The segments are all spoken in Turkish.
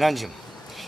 Nalan'cığım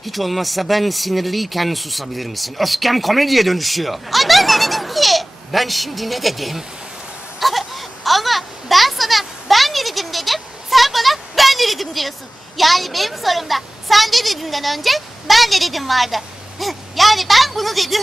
hiç olmazsa ben sinirliyken susabilir misin? Öfkem komediye dönüşüyor. Ay ben ne dedim ki? Ben şimdi ne dedim? Ama ben sana ben ne dedim dedim. Sen bana ben ne dedim diyorsun. Yani benim sorumda sen ne dediğinden önce ben ne dedim vardı. yani ben bunu dedim.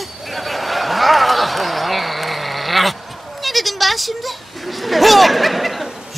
ne dedim ben şimdi?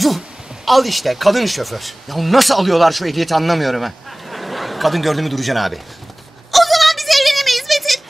Yuh! Al işte kadın şoför. Ya nasıl alıyorlar şu ehliyeti anlamıyorum ha. Kadın gördü mü duracaksın abi. O zaman biz evlenemeyiz Metin.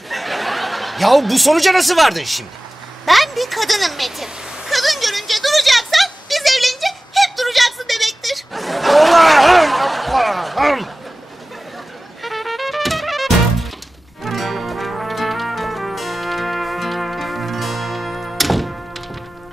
Ya bu sonuca nasıl vardın şimdi? Ben bir kadınım Metin. Kadın görünce duracaksan biz evlenince hep duracaksın demektir. Allah'ım! Allah'ım!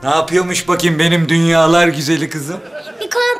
Ne yapıyormuş bakayım benim dünyalar güzeli kızım?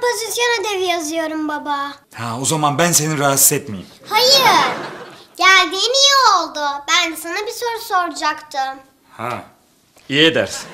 Kompozisyon ödevi yazıyorum baba. Ha o zaman ben seni rahatsız etmeyeyim. Hayır. Geldiğin iyi oldu. Ben de sana bir soru soracaktım. Ha. İyi edersin.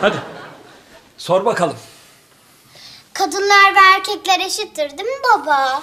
Hadi. Sor bakalım. Kadınlar ve erkekler eşittir değil mi baba?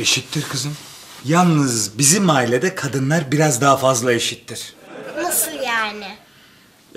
Eşittir kızım. Yalnız bizim ailede kadınlar biraz daha fazla eşittir. Nasıl yani?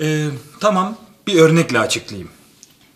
Ee, tamam bir örnekle açıklayayım.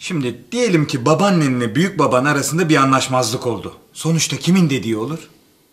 Şimdi diyelim ki babaannenle büyük baban arasında bir anlaşmazlık oldu. Sonuçta kimin dediği olur?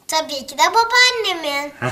Tabii ki de babaannemin. Heh.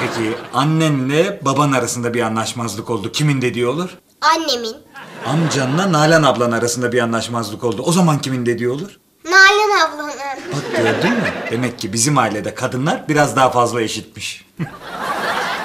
Peki annenle baban arasında bir anlaşmazlık oldu. Kimin dediği olur? Annemin. Amcanla Nalan ablan arasında bir anlaşmazlık oldu. O zaman kimin dediği olur? Nalan ablanın. Bak gördün mü? Demek ki bizim ailede kadınlar biraz daha fazla eşitmiş.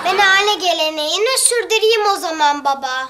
Ben aile geleneğini sürdüreyim o zaman baba.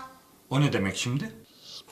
o ne demek şimdi?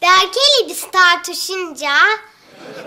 Berke'yle biz tartışınca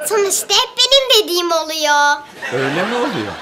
sonuçta hep benim dediğim oluyor. Öyle mi oluyor?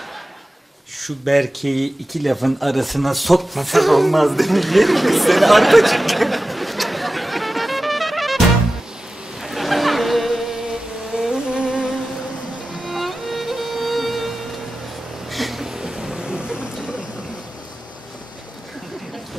Şu Berke'yi iki lafın arasına sokmasak olmaz değil mi? Yerim kız seni arpacık.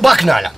Bak Nalan.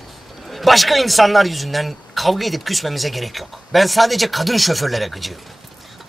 Başka insanlar yüzünden kavga edip küsmemize gerek yok. Ben sadece kadın şoförlere gıcığım.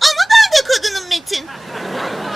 Ama ben de kadınım Metin.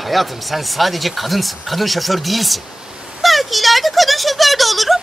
Hayatım sen sadece kadınsın. Kadın şoför değilsin. Belki ileride kadın şoför de olurum.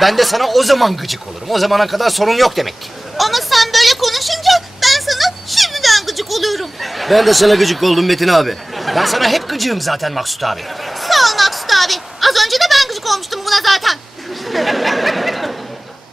Ben de sana o zaman gıcık olurum. O zamana kadar sorun yok demek ki. Ama sen böyle konuşunca ben sana şimdiden gıcık oluyorum. Ben de sana gıcık oldum Metin abi. Ben sana hep gıcığım zaten Maksut abi. Sağ ol Maksut abi. Az önce de ben gıcık olmuştum buna zaten.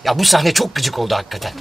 Ya bu sahne çok gıcık oldu hakikaten.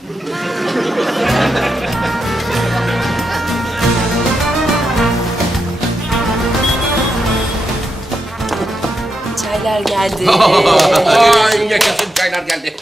Çaylar geldi. Ay yaşasın çaylar geldi.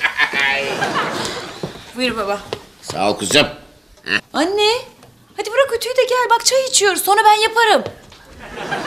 Buyur baba. Sağ ol kızım. Anne. Hadi bırak ütüyü de gel bak çay içiyoruz sonra ben yaparım.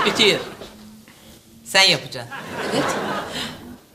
Ütüyü. Sen yapacaksın. Evet.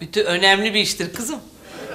Ütü önemli bir iştir kızım.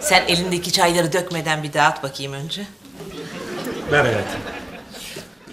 Sen elindeki çayları dökmeden bir dağıt bakayım önce. Ver hayatım.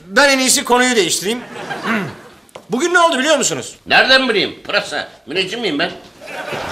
Ben en iyisi konuyu değiştireyim. Bugün ne oldu biliyor musunuz? Nereden bileyim? Pırasa. Müneccim miyim ben?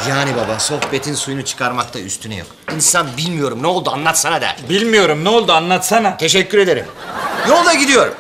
Yani baba sohbetin suyunu çıkarmakta üstüne yok. İnsan bilmiyorum ne oldu anlatsana der. Bilmiyorum ne oldu anlatsana. Teşekkür ederim. Yolda gidiyorum.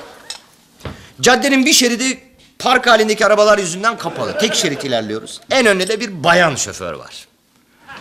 Caddenin bir şeridi Park halindeki arabalar yüzünden kapalı. Tek şerit ilerliyoruz. En önde de bir bayan şoför var.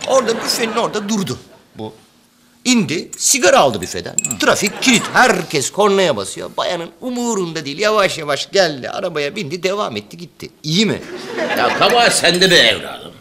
Orada büfenin orada durdu bu. İndi, sigara aldı büfeden. Trafik kilit, herkes kornaya basıyor. Bayanın umurunda değil, yavaş yavaş geldi, arabaya bindi, devam etti, gitti. İyi mi? Ya kabahat sende be evladım.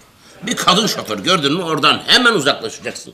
Bir kadın şoför gördün mü oradan hemen uzaklaşacaksın.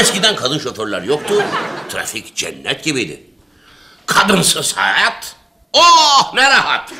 Eskiden kadın şoförler yoktu. Trafik cennet gibiydi. Kadınsız hayat. Oh ne rahat.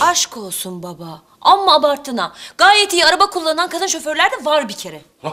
Aşk olsun baba. Amma abarttın ha. Gayet iyi araba kullanan kadın şoförler de var bir kere.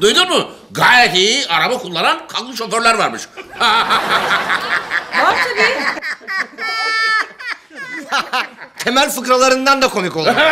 Duydun mu? Gayet iyi araba kullanan kadın şoförler varmış. Var tabii. Temel fıkralarından da komik oldu.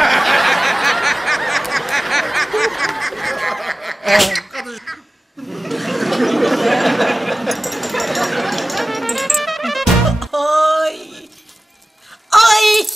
Ay. Ay.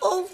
Of.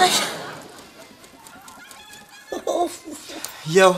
Ay. Of. Ya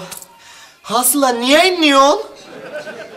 Hasıla niye inliyorsun?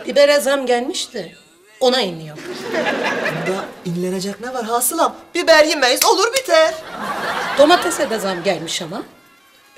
Bibere zam gelmişti. Ona iniyor. Da inlenecek ne var Hasılam? Biber yemeyiz olur biter. Domatese de zam gelmiş ama.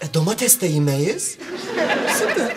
E domates de yemeyiz. Süper.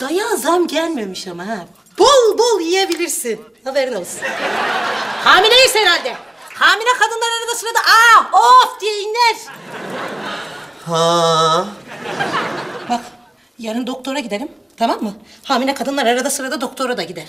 Daya zam gelmemiş ama ha. Bol bol yiyebilirsin. Haberin olsun. Hamileyiz herhalde. Hamile kadınlar arada sırada aa of diye iner. Ha. Bak yarın doktora gidelim tamam mı? Hamile kadınlar arada sırada doktora da gider.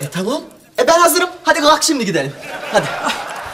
E tamam. E ben hazırım. Hadi kalk şimdi gidelim. Hadi.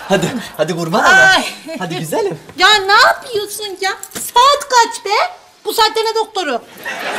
Hadi. Hadi kurban olayım. Ay. Hadi güzelim. Ya ne yapıyorsun ya? Saat kaç be? Bu saatte ne doktoru?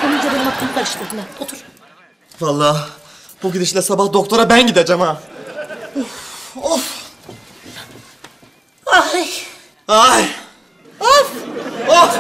Sonunca benim aklımı karıştırdın ha. Otur. Vallahi bu gidişle sabah doktora ben gideceğim ha. Of. Ay. Ay. Of. Of.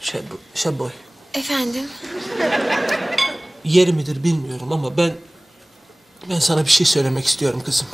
Şey, şey boy. Efendim? Yeri midir bilmiyorum ama ben... Ben sana bir şey söylemek istiyorum kızım.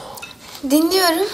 Dinliyorum.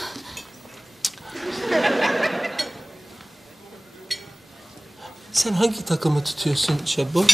Sen hangi takımı tutuyorsun Şebo?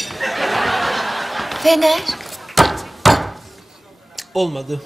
Fener. Olmadı.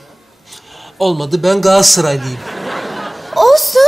Olmadı. Ben Galatasaraylıyım. Olsun,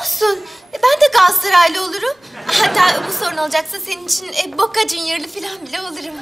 olsun. E, Ben de Galatasaraylı olurum. Hatta bu sorun olacaksa senin için e, Boca Junior'lı falan bile olurum.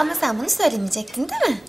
Ama sen bunu söylemeyecektin değil mi?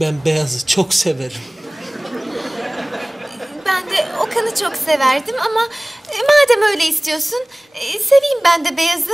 Ben beyazı çok severim. Ben de Okan'ı çok severdim ama e, madem öyle istiyorsun, e, seveyim ben de beyazı.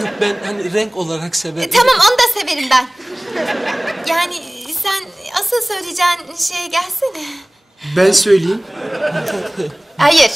Yok ben hani renk olarak E, severim. tamam onu da severim ben. Yani e, sen asıl söyleyeceğin şeye gelsene. Ben söyleyeyim. Hayır.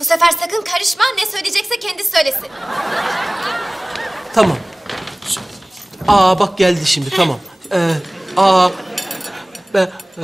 Bu sefer sakın karışma. Ne söyleyecekse kendi söylesin. Tamam. Aa bak geldi şimdi tamam. Ee, aa ben ee,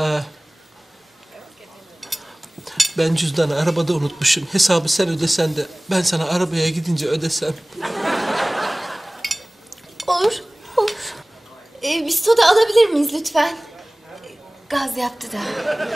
ben cüzdanı arabada unutmuşum. Hesabı sen ödesen de ben sana arabaya gidince ödesem. Olur, olur. Ee, bir soda alabilir miyiz lütfen? Ee, Gaz yaptı da.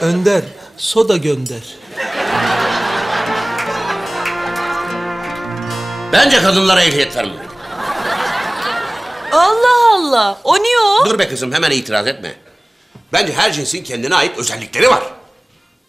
Önder soda gönder. Bence kadınlara ehliyet vermiyor. Allah Allah. O niye o? Dur be kızım hemen itiraz etme. Bence her cinsin kendine ait özellikleri var.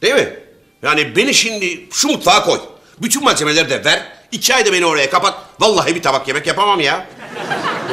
Değil mi? Yani beni şimdi şu mutfağa koy. Bütün malzemeleri de ver. İki ayda beni oraya kapat. Vallahi bir tabak yemek yapamam ya.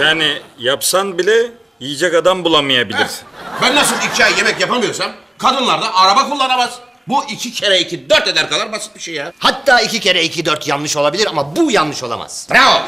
Yani yapsan bile yiyecek adam bulamayabilirsin. Ben nasıl iki ay yemek yapamıyorsam kadınlar da araba kullanamaz. Bu iki kere iki dört eder kadar basit bir şey ya. Hatta iki kere iki dört yanlış olabilir ama bu yanlış olamaz. Bravo.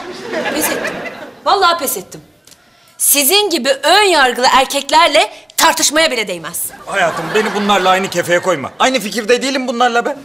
Pes ettim. Vallahi pes ettim. Sizin gibi ön yargılı erkeklerle tartışmaya bile değmez. Hayatım beni bunlarla aynı kefeye koyma. Aynı fikirde değilim bunlarla ben.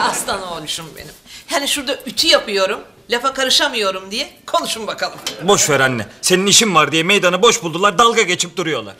Aslan oğluşum benim. Yani şurada ütü yapıyorum, lafa karışamıyorum diye konuşun bakalım. Boş ver anne. Senin işin var diye meydanı boş buldular dalga geçip duruyorlar.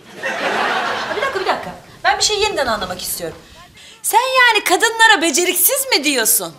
Bir dakika bir dakika. Ben bir şey yeniden anlamak istiyorum. Sen yani kadınlara beceriksiz mi diyorsun?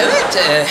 Evet, e,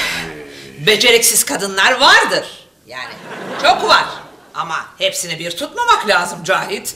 beceriksiz kadınlar vardır. Yani çok var. Ama hepsini bir tutmamak lazım Cahit.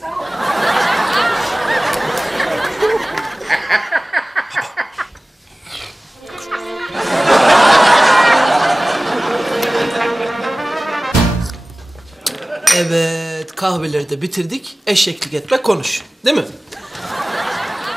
Evet, kahveleri de bitirdik. Eşeklik etme, konuş. Değil mi?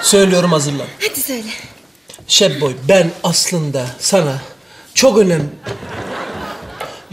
Söylüyorum hazırlan. Hadi söyle. Şebboy, ben aslında sana çok önemli...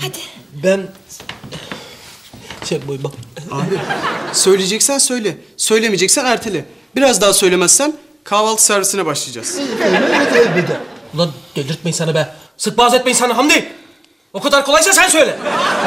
Hadi. Ben... Şebboy bak... Abi söyleyeceksen söyle. Söylemeyeceksen ertele. Biraz daha söylemezsen kahvaltı servisine başlayacağız. Ulan delirtmeyin sana be. Sık boğaz etmeyin sana Hamdi. O kadar kolaysa sen söyle.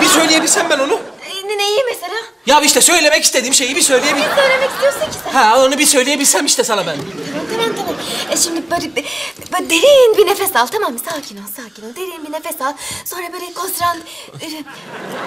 Bir söyleyebilsem ben onu. Ne, neyi mesela? Ya işte söylemek istediğim şeyi bir söyleyebil... Ne söylemek istiyorsun ki sen? Ha onu bir söyleyebilsem işte sana ben. Tamam tamam tamam. E şimdi böyle, bir- böyle derin bir nefes al tamam mı? Sakin ol sakin ol. Derin bir nefes al. Sonra böyle konsantre... e,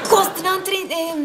Konsantre... e,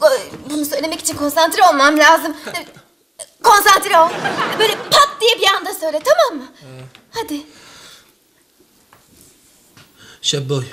ko- Bunu söylemek için konsantre olmam lazım. E, Konsantre ol. Böyle pat diye bir anda söyle tamam mı? Hadi. Şebboy.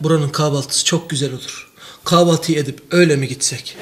Buranın kahvaltısı çok güzel olur. Kahvaltıyı edip öyle mi gitsek?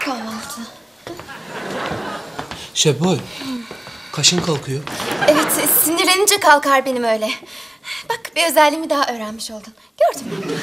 Kahvaltı. Şebboy. Kaşın kalkıyor. Evet sinirlenince kalkar benim öyle. Bak bir özelliğimi daha öğrenmiş oldun. Gördün mü?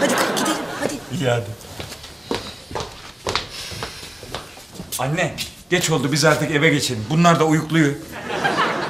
Hadi kalk gidelim hadi. İyi hadi. Anne, geç oldu biz artık eve geçelim. Bunlar da uyukluyor.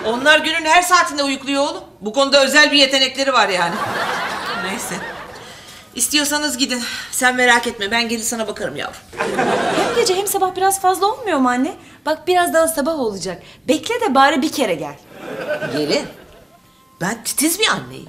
Onlar günün her saatinde uyukluyor oğlum. Bu konuda özel bir yetenekleri var yani. Neyse. İstiyorsanız gidin. Sen merak etme ben gelir sana bakarım yavrum. Hem gece hem sabah biraz fazla olmuyor mu anne? Bak birazdan sabah olacak. Bekle de bari bir kere gel. Gelin. Ben titiz bir anneyim.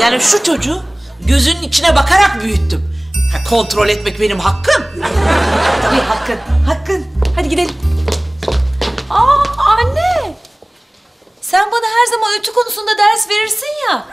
Yani şu çocuğu gözünün içine bakarak büyüttüm. Ha, kontrol etmek benim hakkım. Tabii hakkın, hakkın. Hadi gidelim. Aa anne! Sen bana her zaman ütü konusunda ders verirsin ya.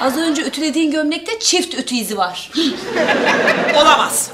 Az önce ütülediğin gömlekte çift ütü izi var. Olamaz.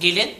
Gelin.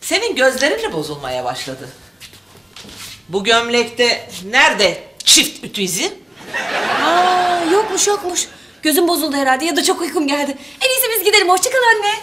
Senin gözlerin de bozulmaya başladı. Bu gömlekte nerede çift ütü izi? Aa yokmuş yokmuş. Gözüm bozuldu herhalde ya da çok uykum geldi. En iyisi biz gidelim. Hoşça kal anne.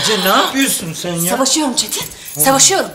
Ece ne yapıyorsun sen ya? Savaşıyorum Çetin. Savaşıyorum.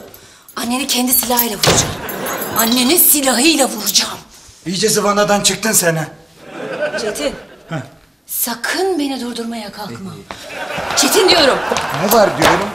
Anneni kendi silahıyla vuracağım. Anneni silahıyla vuracağım. İyice zıvanadan çıktın sen ha. Çetin. Sakın beni durdurmaya kalkma. Çetin diyorum. Ne var diyorum?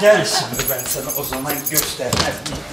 Gel şimdi ben sana o zaman göstermez miyim?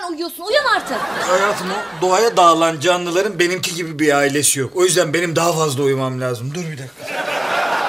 Sen uyuyorsun. Uyan artık. Hayatım o doğaya dağılan canlıların benimki gibi bir ailesi yok. O yüzden benim daha fazla uyumam lazım. Dur bir dakika.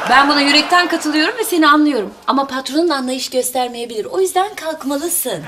Ben buna yürekten katılıyorum ve seni anlıyorum. Ama patronun anlayış göstermeyebilir. O yüzden kalkmalısın.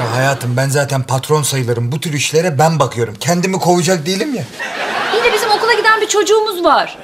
Ya hayatım ben zaten patron sayılırım. Bu tür işlere ben bakıyorum. Kendimi kovacak değilim ya. Yine bizim okula giden bir çocuğumuz var.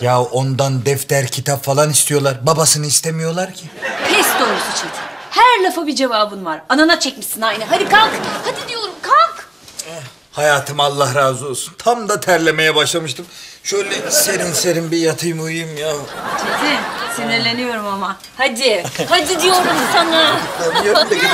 Ya ondan defter, kitap falan istiyorlar. Babasını istemiyorlar ki. Pes doğrusu Çetin. Her lafa bir cevabın var. Anana çekmişsin aynı. Hadi kalk. Hadi diyorum kalk. Hayatım Allah razı olsun. Tam da terlemeye başlamıştım. Şöyle serin serin bir yatayım uyuyayım ya. Çetin sinirleniyorum ama. Hadi. Hadi diyorum sana. Yarın da gidip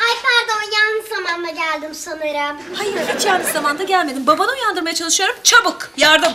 Ay pardon yanlış zamanda geldim sanırım. Hayır hiç yanlış zamanda gelmedim. Babanı uyandırmaya çalışıyorum. Çabuk yardım.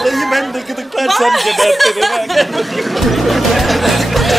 Vallahi ben de gıdıklarsam gebertirim.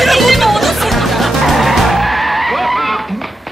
Elleme onu sen.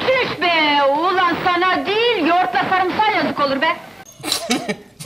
Tüh be ulan sana değil yoğurtla sarımsağı yazık olur be.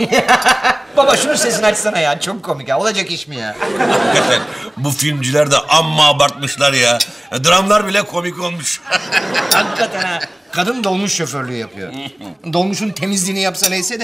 Baba şunun sesini açsana ya. Çok komik ya. Olacak iş mi ya? Hakikaten bu filmciler de amma abartmışlar ya. Dramlar bile komik olmuş. Hakikaten ha. Kadın dolmuş şoförlüğü yapıyor. Dolmuşun temizliğini yapsa neyse de.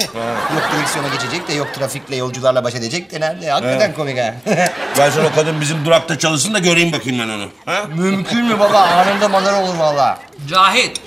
Yok direksiyona geçecek de yok trafikle yolcularla baş edecek de nerede? Hakikaten komik ha. Gelsin o kadın bizim durakta çalışsın da göreyim bakayım ben onu. Ha? Mümkün mü baba? Anında manzara olur valla. Cahit.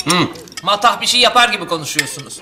Matah bir şey yapar gibi konuşuyorsunuz.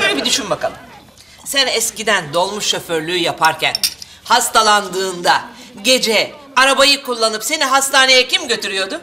Şöyle bir düşün bakalım. Sen eskiden dolmuş şoförlüğü yaparken hastalandığında gece arabayı kullanıp seni hastaneye kim götürüyordu?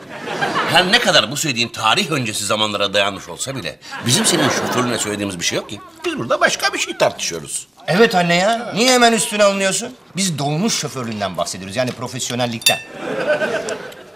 Her ne kadar bu söylediğin tarih öncesi zamanlara dayanmış olsa bile bizim senin şoförüne söylediğimiz bir şey yok ki. Biz burada başka bir şey tartışıyoruz. Evet anne ya. Niye hemen üstüne alınıyorsun? Biz dolmuş şoförlüğünden bahsediyoruz. Yani profesyonellikten.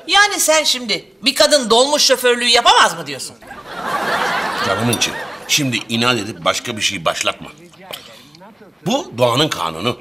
Yani sen şimdi bir kadın dolmuş şoförlüğü yapamaz mı diyorsun? Canımın için. Şimdi inat edip başka bir şey başlatma. Bu doğanın kanunu.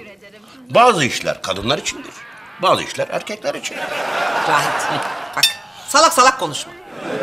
Bazı işler kadınlar içindir. Bazı işler erkekler için. Cahit bak salak salak konuşma.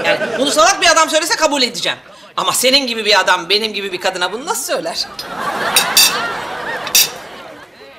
Yani bunu salak bir adam söylese kabul edeceğim. Ama senin gibi bir adam benim gibi bir kadına bunu nasıl söyler?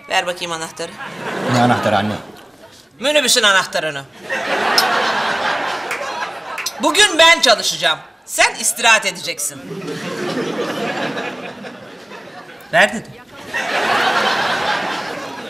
Ver bakayım anahtarı. Ne anahtarı anne? Minibüsün anahtarını. Bugün ben çalışacağım. Sen istirahat edeceksin. Ver dedim.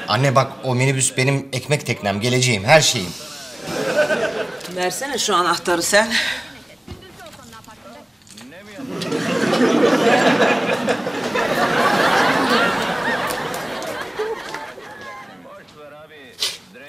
Anne bak o minibüs benim ekmek teknem, geleceğim, her şeyim. Versene şu anahtarı sen.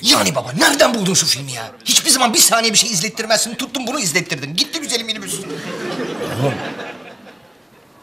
Yani baba nereden buldun şu filmi ya? Hiçbir zaman bir saniye bir şey izlettirmezsin. Tuttun bunu izlettirdin. Gitti güzelim minibüs.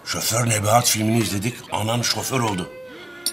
Şoför Nebahat filmini izledik. Anan şoför oldu.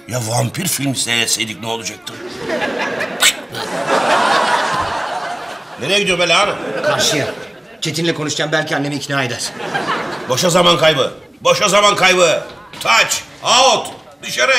Ya vampir film seyretseydik ne olacaktı? Nereye gidiyor be lan? Karşıya. Çetin'le konuşacağım belki annemi ikna eder. Boşa zaman kaybı. Boşa zaman kaybı. Touch, out, dışarı.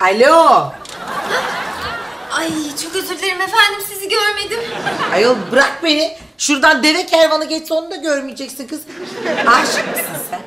Alo. Ay çok özür dilerim efendim sizi görmedim. Ayol bırak beni. Şuradan deve kervanı geçse onu da görmeyeceksin kız. Aşık mısın sen?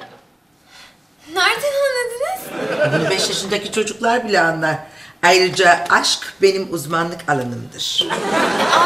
Nereden anladınız? Bunu beş yaşındaki çocuklar bile anlar. Ayrıca aşk benim uzmanlık alanımdır.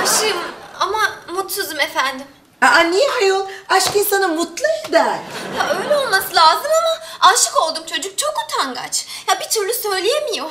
Aşığım ama mutsuzum efendim. Aa niye ayol? Aşk insanı mutlu eder. Ya öyle olması lazım ama aşık oldum çocuk çok utangaç. Ya bir türlü söyleyemiyor.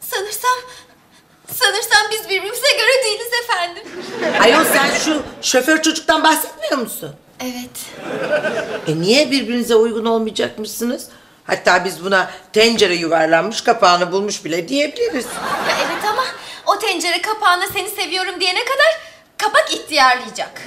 Sanırsam sanırsam biz birbirimize göre değiliz efendim. Ayol sen şu şoför çocuktan bahsetmiyor musun? Evet. E niye birbirinize uygun olmayacakmışsınız? Hatta biz buna tencere yuvarlanmış kapağını bulmuş bile diyebiliriz. Ya evet ama o tencere kapağına seni seviyorum diyene kadar kapak ihtiyarlayacak.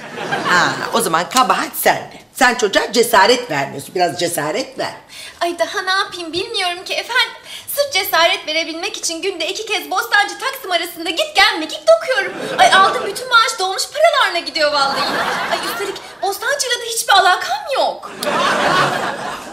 Ha, o zaman kabahat sende. Sen çocuğa cesaret vermiyorsun. Biraz cesaret ver. Ay daha ne yapayım bilmiyorum ki efendim. Sırf cesaret verebilmek için günde iki kez Bostancı Taksim arasında git gel mekik dokuyorum. Ay aldığım bütün maaş dolmuş paralarına gidiyor vallahi. Ay üstelik Bostancı'yla da hiçbir alakam yok.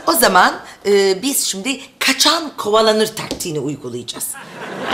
O zaman e, biz şimdi kaçan kovalanır taktiğini uygulayacağız.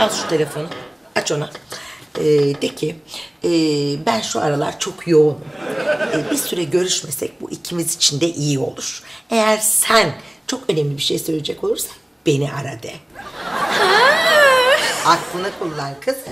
Al şu telefonu. Aç onu. Ee, de ki ee, ben şu aralar çok yoğunum. Ee, bir süre görüşmesek bu ikimiz için de iyi olur. Eğer sen çok önemli bir şey söyleyecek olursan beni ara de. Aklını kullan kızım.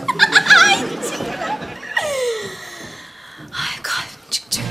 Ay kalbim çıkacak.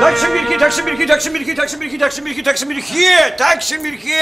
Taksim 1 2 Taksim 1 2 Taksim 1 2 Taksim 1 2 Taksim 1 2 Taksim 1 2 Taksim 1 2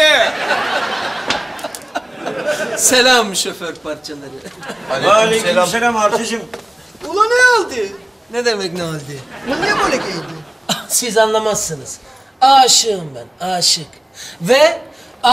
Selam şoför parçaları. Aleyküm selam Artıcığım. Ulan ne oldu? Ne demek ne oldu? Bu niye böyle giydi? Siz anlamazsınız. Aşığım ben, aşık. Ve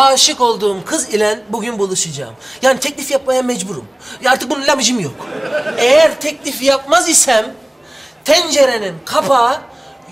aşık olduğum kız ile bugün buluşacağım. Yani teklif yapmaya mecburum. Ya artık bunun lamıcım yok. Eğer teklif yapmaz isem tencerenin kapağı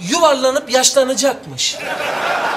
yuvarlanıp yaşlanacakmış.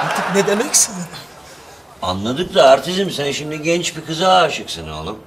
Artık ne demekse. Anladık da Artizm sen şimdi genç bir kıza aşıksın oğlum.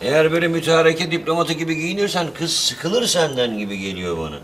Eğer böyle mütareke diplomatı gibi giyinirsen kız sıkılır senden gibi geliyor bana.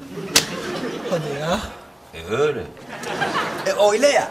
Hadi ya. E öyle. E öyle ya.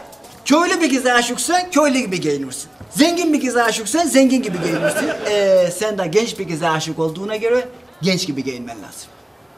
Köylü bir kıza aşıksan köylü gibi giyinirsin. Zengin bir kıza aşıksan zengin gibi giyinirsin. Ee, sen de genç bir kıza aşık olduğuna göre genç gibi giyinmen lazım.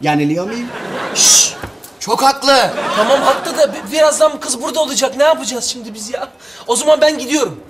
Yanılıyor muyum? Şşş! Çok haklı. Tamam haklı da bi- birazdan kız burada olacak. Ne yapacağız şimdi biz ya? O zaman ben gidiyorum.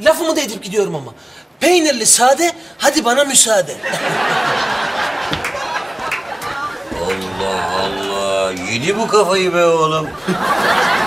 Lafımı da edip gidiyorum ama. Peynirli sade, hadi bana müsaade. Allah Allah. Yedi bu kafayı be oğlum.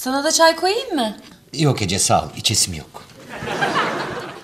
Sana da çay koyayım mı? Yok Ece sağ ol. içesim yok.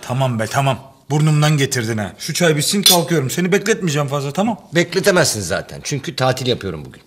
Tamam be tamam. Burnumdan getirdin ha. Şu çay bitsin kalkıyorum. Seni bekletmeyeceğim fazla tamam. Bekletemezsin zaten. Çünkü tatil yapıyorum bugün.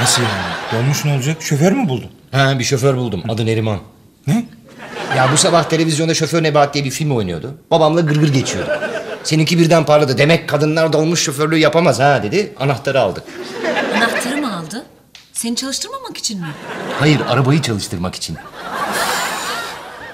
Nasıl yani? Dolmuş ne olacak? Şoför mü buldun? Ha bir şoför buldum. Adı Neriman. Ne? Ya bu sabah televizyonda Şoför Nebahat diye bir film oynuyordu. Babamla gırgır geçiyordu. Seninki birden parladı. Demek kadınlar dolmuş şoförlüğü yapamaz ha dedi. Anahtarı aldık. Seni çalıştırmamak için mi? Hayır arabayı çalıştırmak için.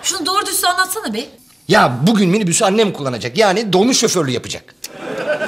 Şunu doğru düzgün anlatsana be. Ya bugün minibüsü annem kullanacak. Yani dolmuş şoförlüğü yapacak.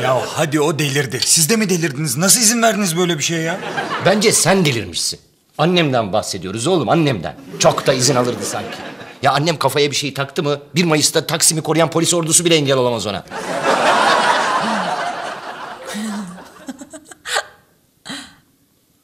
Ya hadi o delirdi. Siz de mi delirdiniz? Nasıl izin verdiniz böyle bir şeye ya? Bence sen delirmişsin. Annemden bahsediyoruz oğlum annemden. Çok da izin alırdı sanki. Ya annem kafaya bir şey taktı mı 1 Mayıs'ta Taksim'i koruyan polis ordusu bile engel olamaz ona.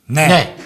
Ne? Ne?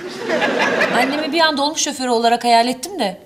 Annemi bir an dolmuş şoförü olarak hayal ettim de.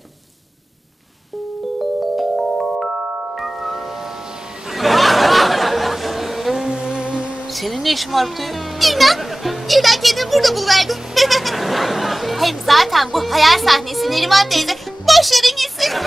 Senin ne işin var burada? Bilmem. Birden kendimi burada buluverdim. Hem zaten bu hayal sahnesi Neriman teyze boş verin gitsin.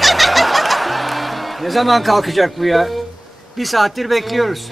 Ne zaman kalkacak bu ya? Bir saattir bekliyoruz.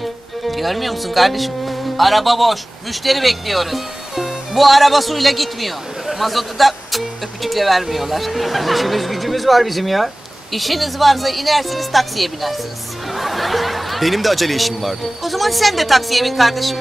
Görmüyor musun kardeşim? Araba boş. Müşteri bekliyoruz. Bu araba suyla gitmiyor. Mazotu da öpücükle vermiyorlar. İşimiz gücümüz var bizim ya. İşiniz varsa inersiniz taksiye binersiniz. Benim de acele işim vardı. O zaman sen de taksiye bin kardeşim.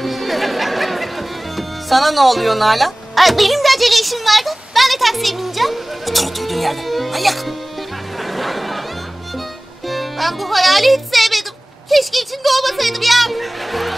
Sana ne oluyor Nalan? Ay, benim de acele işim vardı. Ben de taksiye bineceğim. Otur oturduğun yerde. Manyak. Ben bu hayali hiç sevmedim. Keşke içinde olmasaydım ya.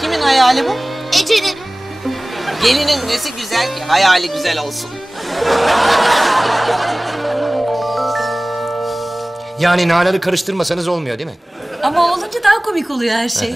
Kimin hayali bu? Ece'nin. Gelinin nesi güzel ki hayali güzel olsun. Yani Nalan'ı karıştırmasanız olmuyor değil mi? Ama olunca daha komik oluyor her şey.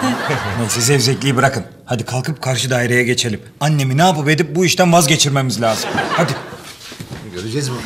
Neyse zevzekliği bırakın. Hadi kalkıp karşı daireye geçelim. Annemi ne yapıp edip bu işten vazgeçirmemiz lazım. Hadi. Göreceğiz bunu.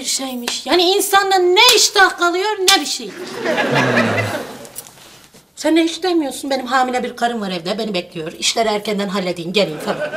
Bir şeymiş. Yani insanda ne iştah kalıyor ne bir şey. Sen ne istemiyorsun? Benim hamile bir karım var evde. Beni bekliyor. İşleri erkenden halledeyim, geleyim falan.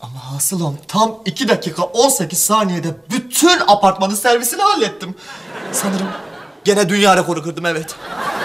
Ama hasılam tam 2 dakika 18 saniyede bütün apartmanın servisini hallettim. Sanırım gene dünya rekoru kırdım evet.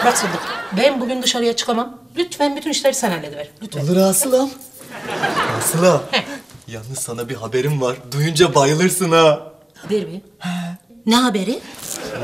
Bak Sıddık, ben bugün dışarıya çıkamam. Lütfen bütün işleri sen hallediver. Lütfen. Olur hasılam. Hasılam. Yalnız sana bir haberim var. Duyunca bayılırsın ha. Haber mi? Ne haberi?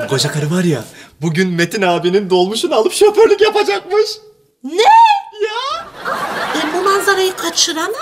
Koca karı var ya, bugün Metin abinin dolmuşunu alıp şoförlük yapacakmış. Ne? Ya? Ben bu manzarayı kaçıramam.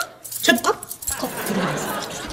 Çabuk kalk. Kalk.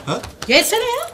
Ha? Gelsene ya.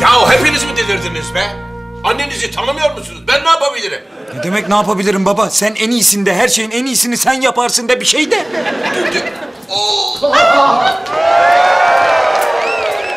Ya hepiniz mi delirdiniz be? Annenizi tanımıyor musunuz? Ben ne yapabilirim? Ne demek ne yapabilirim baba? Sen en iyisinde, her şeyin en iyisini sen yaparsın de bir şey de.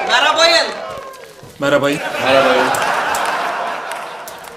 Merhabayın. Merhabayın.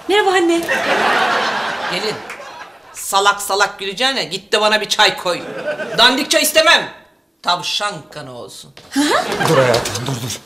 Merhaba anne. Gelin. Salak salak güleceğine git de bana bir çay koy. Dandik çay istemem. Tavşan kanı olsun. Dur hayatım dur dur.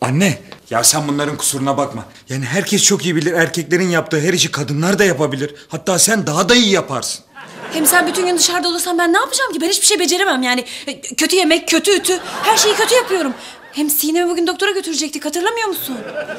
Anne ya sen bunların kusuruna bakma. Yani herkes çok iyi bilir erkeklerin yaptığı her işi kadınlar da yapabilir. Hatta sen daha da iyi yaparsın. Hem sen bütün gün dışarıda olursan ben ne yapacağım ki? Ben hiçbir şey beceremem yani. E, Kötü yemek, kötü ütü. Her şeyi kötü yapıyorum. Hem Sinem'i bugün doktora götürecektik hatırlamıyor musun?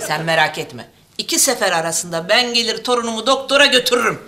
Sen merak etme. İki sefer arasında ben gelir torunumu doktora götürürüm.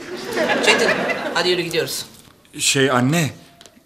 Çetin hadi yürü gidiyoruz. Şey anne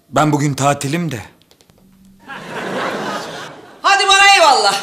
ben bugün tatilim de. Hadi bana eyvallah.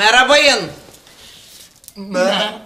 Merhabayın. Ne?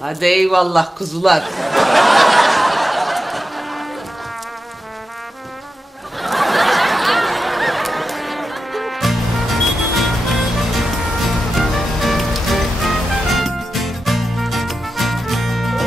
Hadi eyvallah kuzular.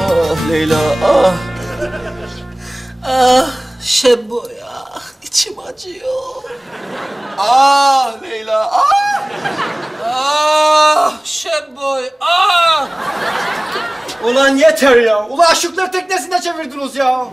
Ah Leyla ah. Ah Şebbo ya içim acıyor. Ah Leyla ah. Ah Şebboy ah. Ulan yeter ya. Ulan aşıklar teknesinde çevirdiniz ya.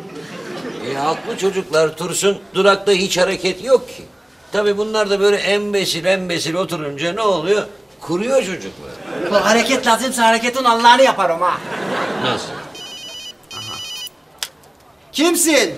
E haklı çocuklar Tursun. Durakta hiç hareket yok ki. Tabii bunlar da böyle embesil embesil oturunca ne oluyor? Kuruyor çocuklar. Ulan hareket lazımsa hareketin Allah'ını yaparım ha. Nasıl? Kimsin?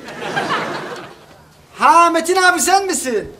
Ha Metin abi sen misin?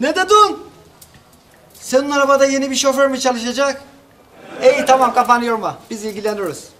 Ne dedin? Senin arabada yeni bir şoför mü çalışacak? İyi tamam kafanı yorma. Biz ilgileniriz.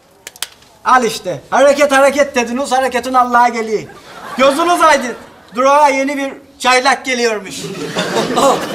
Al işte. Hareket hareket dediniz. Hareketin Allah'a geliyor. Gözünüz aydın. Durağa yeni bir çaylak geliyormuş.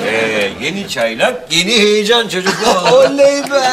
Ee, yeni çaylak, yeni heyecan çocuklar. Oley be.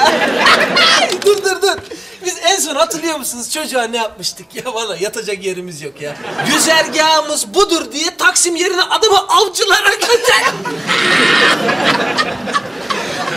dur dur dur. Biz en son hatırlıyor musunuz çocuğa ne yapmıştık ya valla yatacak yerimiz yok ya. Güzergahımız budur diye Taksim yerine adımı avcılara gönder.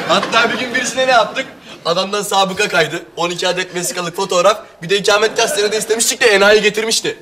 Hatta bir gün birisine ne yaptık? Adamdan sabıka kaydı, 12 adet vesikalık fotoğraf, bir de ikamet gazeteleri de istemiştik de enayi getirmişti.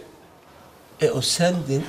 E o sendin.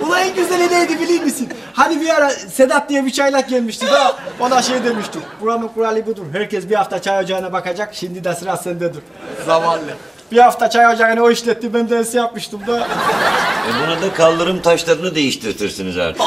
Ulan en güzeli neydi biliyor musun? Hani bir ara Sedat diye bir çaylak gelmişti da ona şey demişti. Buranın kuralı budur. Herkes bir hafta çay ocağına bakacak. Şimdi de sıra sendedir. Zavallı. Bir hafta çay ocağını o işletti. Ben de ense yapmıştım da. E buna da kaldırım taşlarını değiştirtirsiniz artık.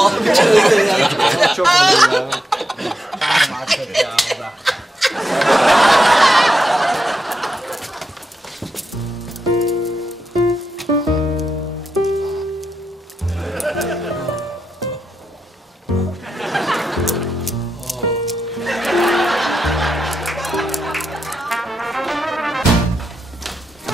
Çok oldu ya.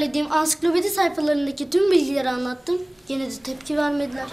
Ezberlediğim ansiklopedi sayfalarındaki tüm bilgileri anlattım. Gene de tepki vermediler.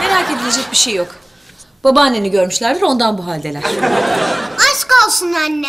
Merak edilecek bir şey yok. Babaanneni görmüşlerdir ondan bu haldeler. Aşk olsun anne.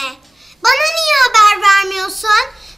Bana niye haber vermiyorsun?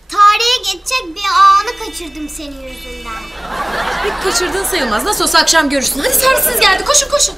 Tarihe geçecek bir anı kaçırdım senin yüzünden. Pek kaçırdığın sayılmaz. Nasıl olsa akşam görürsün. Hadi servisiz geldi. Koşun koşun.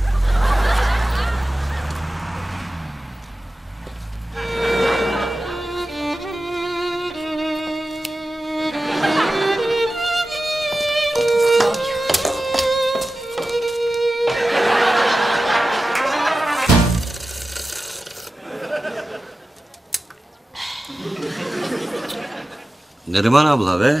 Neriman abla be.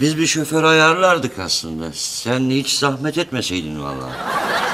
Biz bir şoför ayarlardık aslında. Sen hiç zahmet etmeseydin vallahi.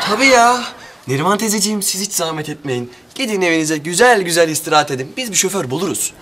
Tabii ya. Neriman teyzeciğim siz hiç zahmet etmeyin. Gidin evinize güzel güzel istirahat edin. Biz bir şoför buluruz.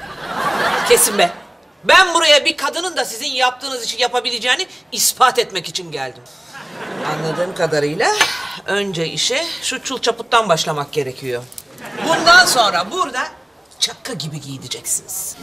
Kesin be. Ben buraya bir kadının da sizin yaptığınız işi yapabileceğini ispat etmek için geldim. Anladığım kadarıyla önce işe şu çul çaputtan başlamak gerekiyor. Bundan sonra burada çakı gibi giyineceksiniz.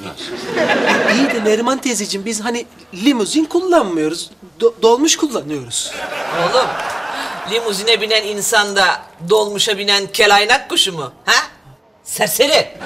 İyi de Neriman teyzeciğim biz hani limuzin kullanmıyoruz. Do- dolmuş kullanıyoruz. Oğlum, limuzine binen insan da dolmuşa binen kelaynak kuşu mu? Ha? Serseri.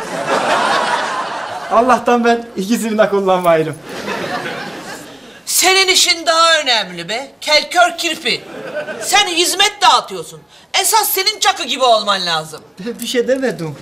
Allah'tan ben ikisini de kullanmayırım. Senin işin daha önemli be. Kelkör kirpi. Sen hizmet dağıtıyorsun. Esas senin çakı gibi olman lazım. Bir şey demedim.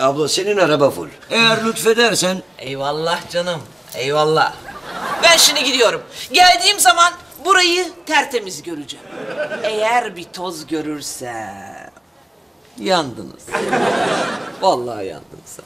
Abla senin araba full. Eğer lütfedersen... Eyvallah canım. Eyvallah. Ben şimdi gidiyorum. Geldiğim zaman burayı tertemiz göreceğim. Eğer bir toz görürsem... Yandınız. Vallahi yandınız.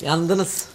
Yandınız.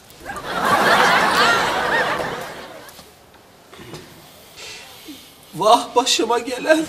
Vah başıma gelen.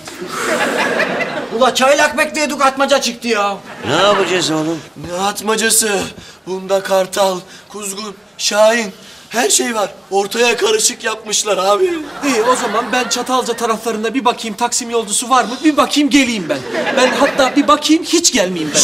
Ula çaylak bekliyorduk atmaca çıktı ya. Ne yapacağız oğlum? Ne atmacası? Bunda kartal, kuzgun, şahin her şey var. Ortaya karışık yapmışlar abi. İyi o zaman ben Çatalca taraflarında bir bakayım Taksim yolcusu var mı? Bir bakayım geleyim ben. Ben hatta bir bakayım hiç gelmeyeyim ben.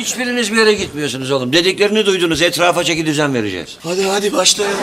Hiçbiriniz bir yere gitmiyorsunuz oğlum. Dediklerini duydunuz. Etrafa çeki düzen vereceğiz. Hadi hadi başlayalım.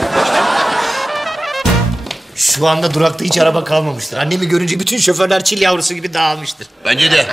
Şu anda durakta hiç araba kalmamıştır. Annemi görünce bütün şoförler çil yavrusu gibi dağılmıştır. Bence de.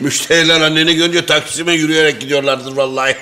Müşteriler anneni görünce Taksim'e yürüyerek gidiyorlardır vallahi.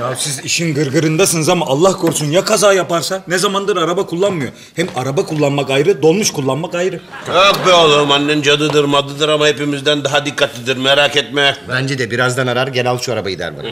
Ya siz işin gırgırındasınız ama Allah korusun ya kaza yaparsa? Ne zamandır araba kullanmıyor. Hem araba kullanmak ayrı, dolmuş kullanmak ayrı. Yok be oğlum annen cadıdır madıdır ama hepimizden daha dikkatlidir merak etme. Bence de birazdan arar gel al şu arabayı der bana.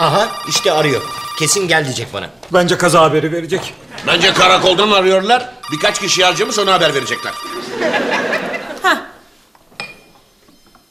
Aha işte arıyor. Kesin gel diyecek bana. Bence kaza haberi verecek. Bence karakoldan arıyorlar. Birkaç kişi harcamış ona haber verecekler.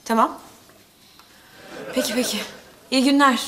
Tamam. Peki peki. İyi günler.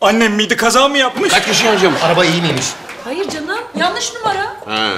Annem miydi kaza mı yapmış? Kaç kişi harcamış? Araba iyi miymiş? Hayır canım. Yanlış numara. Ha.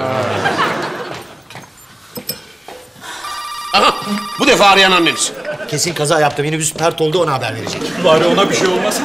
Aha bu defa arayan anneniz. Kesin kaza yaptı. Minibüs pert oldu ona haber verecek. Bari ona bir şey olmasa.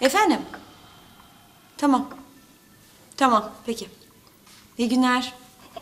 Efendim? Tamam. Tamam peki. İyi günler.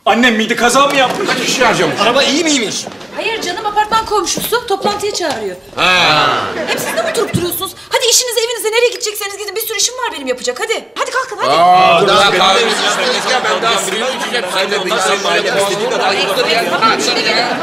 Annem miydi kaza mı yapmış? Kaç kişi harcamış? Araba iyi miymiş? Hayır canım apartman komşusu toplantıya çağırıyor. Ha. Hep siz de mi durup duruyorsunuz? Hadi işinize evinize nereye gidecekseniz gidin. Bir sürü işim var benim yapacak. Hadi. Hadi kalkın hadi. Aa, daha kahvemizi içmedik ya ben daha suyu içeceğim. Sen de bir sen böyle Olacak şey değil ya.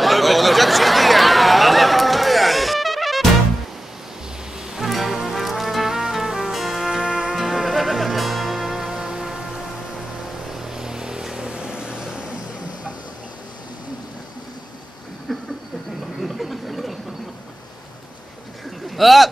Hop!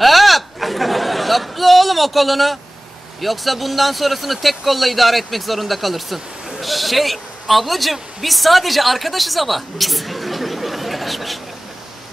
Hop! Topla oğlum o kolunu. Yoksa bundan sonrasını tek kolla idare etmek zorunda kalırsın. Şey ablacığım biz sadece arkadaşız ama. Arkadaşmış.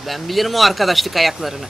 Ben bilirim o arkadaşlık ayaklarını.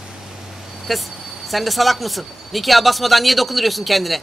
Kız sen de salak mısın? Nikaha basmadan niye dokunuyorsun kendine?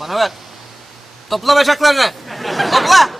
Bana bak. Topla bacaklarını. Topla.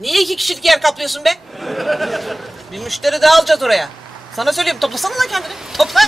Niye iki kişilik yer kaplıyorsun be? Bir müşteri daha alacağız oraya. Sana söylüyorum toplasana lan kendini. Topla.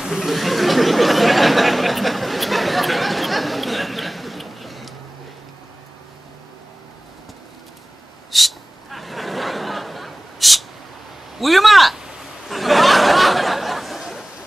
Uyuma.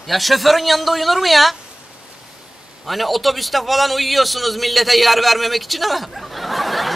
Ya şoförün yanında uyunur mu ya? Hani otobüste falan uyuyorsunuz millete yer vermemek için ama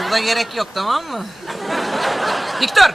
burada gerek yok tamam mı? Dik dur.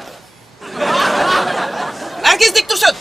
Herkes dik dursun.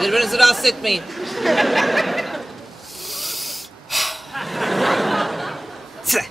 Birbirinizi rahatsız etmeyin. Sıra.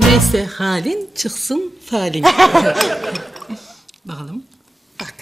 Neyse halin çıksın falin. Bakalım. Bak.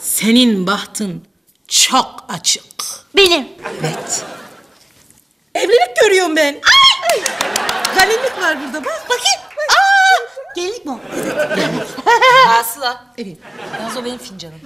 Senin bahtın çok açık. Benim. Evet. Evlilik görüyorum ben. Ay! gelinlik var burada bak. Bakayım. Aa, gelinlik mi o? Asla. Evet. Yalnız o benim fincanım.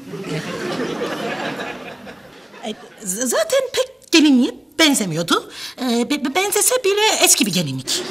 E, z- Zaten pek gelinliğe benzemiyordu. E, be- be- benzese bile eski bir gelinlik.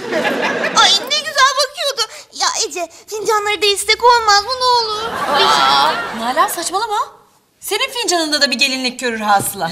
Ay ne güzel bakıyordu. Ya Ece fincanları değişsek olmaz mı ne olur? Aa, Nalan saçmalama. Senin fincanında da bir gelinlik görür Hasıla.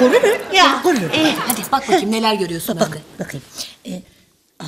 Görürüm. Ya. Görürüm. Ee, hadi bak bakayım neler görüyorsun Bak, bende. bakayım. E,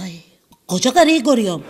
ay koca karıyı görüyorum.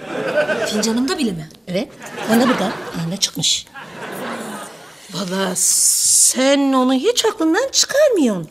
Fincanımda bile mi? Evet. Bana burada. Önüne çıkmış. Valla sen onu hiç aklından çıkarmıyorsun.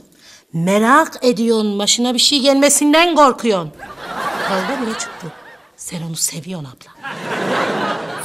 Merak ediyorsun. Başına bir şey gelmesinden korkuyorsun. Halde bile çıktı. Sen onu seviyorsun abla.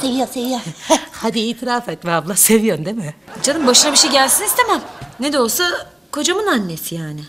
Seviyor seviyor. Hadi itiraf et be abla. Seviyorsun değil mi? Canım başına bir şey gelsin istemem. Ne de olsa kocamın annesi yani.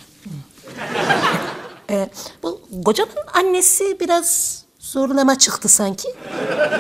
Ee, bu kocamın annesi biraz zorlama çıktı sanki.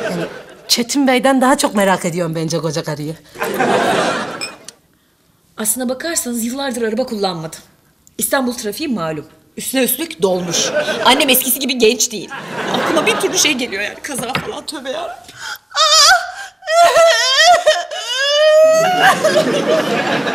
Yani Çetin Bey'den daha çok merak ediyorum bence koca karıyı. Aslına bakarsanız yıllardır araba kullanmadım. İstanbul trafiği malum. Üstüne üstlük dolmuş. Annem eskisi gibi genç değil. Aklıma bir türlü şey geliyor yani kaza falan tövbe yarabbim.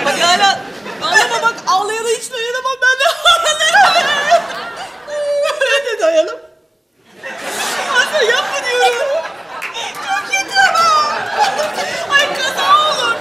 bak hala ağlama bak ağlayana hiç dayanamam ben de De dayanamam. Hasan yapma diyorum. Çok kötü ama. Ay kaza olur.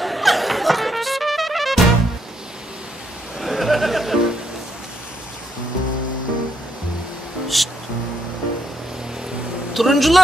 Turunculu.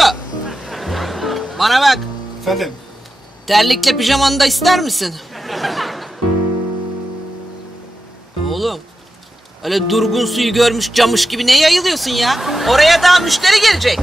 Bana bak. Efendim? Terlikle pijamanı da ister misin? Oğlum. Öyle durgun suyu görmüş camış gibi ne yayılıyorsun ya? Oraya daha müşteri gelecek.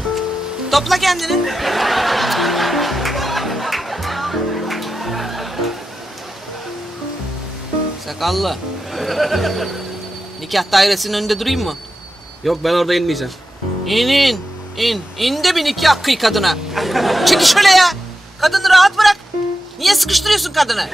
Topla kendini. Sakallı. Nikah dairesinin önünde durayım mı? Yok ben orada inmeyeceğim. İn in. İn. İn de bir nikah kıy kadına. Çekil şöyle ya. Kadını rahat bırak. Niye sıkıştırıyorsun kadını?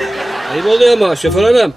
Ayıp oluyor ama şoför hanım.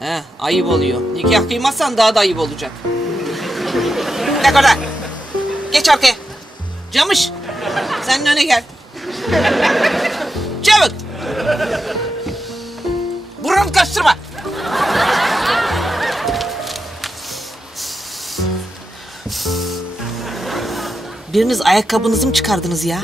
He ayıp oluyor. Nikah kıymazsan daha da ayıp olacak. Bak orada. Geç arkaya. Camış. Sen öne gel. Çabuk. Burun kaçtırma. Biriniz ayakkabınızı mı çıkardınız ya?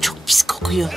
Çok pis kokuyor.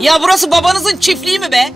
Ya burası babanızın çiftliği mi be?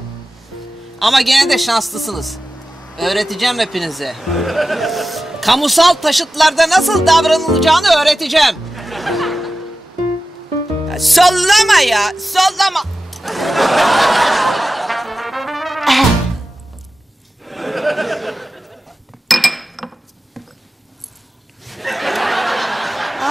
Ama gene de şanslısınız. Öğreteceğim hepinize. Kamusal taşıtlarda nasıl davranılacağını öğreteceğim. Ya sallama ya, sallama.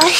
Ay.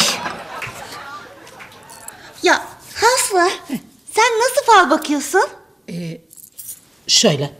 Ya Haslı sen nasıl fal bakıyorsun? Ee, şöyle.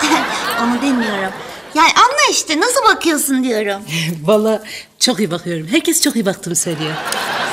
Onu demiyorum. Yani anla işte nasıl bakıyorsun diyorum. Vallahi çok iyi bakıyorum. Herkes çok iyi baktığını söylüyor.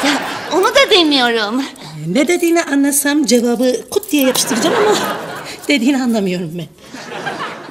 Ya onu da demiyorum. Ne dediğini anlasam cevabı kut diye yapıştıracağım ama dediğini anlamıyorum ben.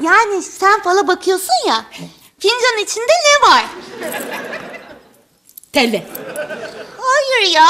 Yani sen fala bakıyorsun ya. Fincanın içinde ne var? Telve. Hayır ya.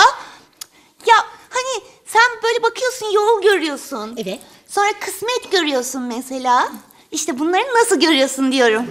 Ya hani sen böyle bakıyorsun yol görüyorsun. Evet. Sonra kısmet görüyorsun mesela. İşte bunları nasıl görüyorsun diyorum.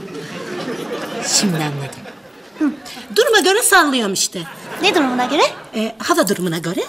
Şimdi anladım. Duruma göre sallıyorum işte. Ne durumuna göre? Ee, hava durumuna göre.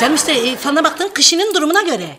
Canım işte e, falına baktığım kişinin durumuna göre.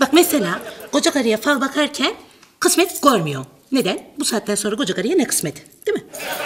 Bak mesela koca karıya fal bakarken kısmet görmüyor. Neden? Bu saatten sonra koca karıya ne kısmet? Değil mi?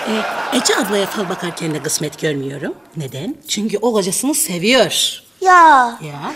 Ee, Ece ablaya fal bakarken de kısmet görmüyorum. Neden? Çünkü o kocasını seviyor. Ya. Ya.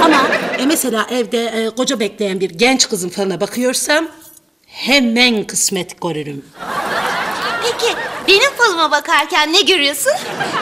Ama e, mesela evde e, koca bekleyen bir genç kızın falına bakıyorsam hemen kısmet görürüm. Peki benim falıma bakarken ne görüyorsun?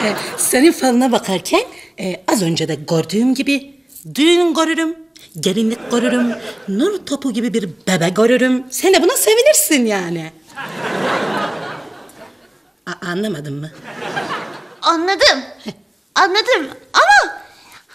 Ee, senin falına bakarken e, az önce de gördüğüm gibi düğün görürüm, gelinlik görürüm, nur topu gibi bir bebe görürüm. Sen de buna sevinirsin yani. A- anlamadın mı? Anladım. Anladım ama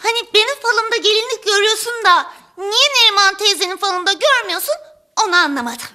hani benim falımda gelinlik görüyorsun da niye Neriman teyzenin falında görmüyorsun onu anlamadım.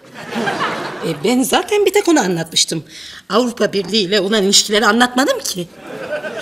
E, ben zaten bir tek onu anlatmıştım. Avrupa Birliği ile olan ilişkileri anlatmadım ki.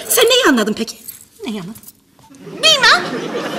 Sen neyi anladın peki? Neyi anladın? Bilmem.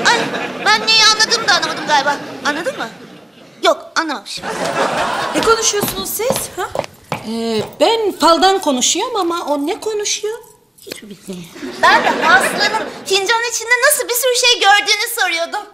Ay, ben neyi anladım da anlamadım galiba. Anladın mı? Yok anlamamışım. Ne konuşuyorsunuz siz? Ha? Ee, ben faldan konuşuyorum ama o ne konuşuyor? Hiç bilmiyorum. Ben de Aslı'nın fincanın içinde nasıl bir sürü şey gördüğünü soruyordum.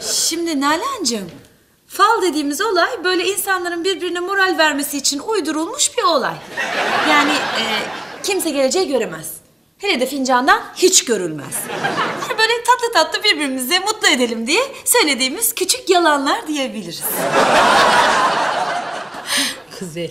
Şimdi Nalan'cığım, fal dediğimiz olay böyle insanların birbirine moral vermesi için uydurulmuş bir olay. Yani e, kimse geleceği göremez. Hele de fincandan hiç görülmez. Yani böyle tatlı tatlı birbirimizi mutlu edelim diye söylediğimiz küçük yalanlar diyebiliriz. Güzel.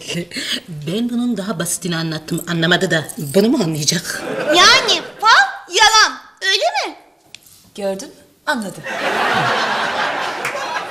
Ben bunun daha basitini anlattım. Anlamadı da bunu mu anlayacak? Yani fal yalan öyle mi? Gördün mü? Anladım.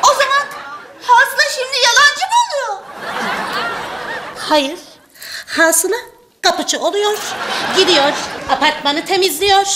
O zaman Aslı şimdi yalancı mı oluyor? Hayır. Hasıla kapıcı oluyor. Gidiyor apartmanı temizliyor.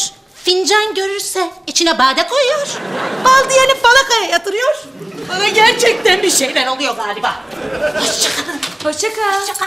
Fincan görürse içine bardak koyuyor. Bal diyelim balakaya yatırıyor. Bana gerçekten bir şeyler oluyor galiba. Hoşçakalın. Hoşça kal. Hoşça kal.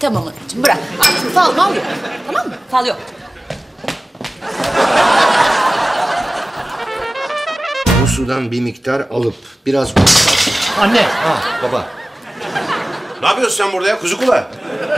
Tamam anneciğim bırak. Artık fal mal yok. Tamam mı? Fal yok. Bu sudan bir miktar alıp biraz... Anne. Ha baba. Ne yapıyorsun sen burada ya kuzu kulağı?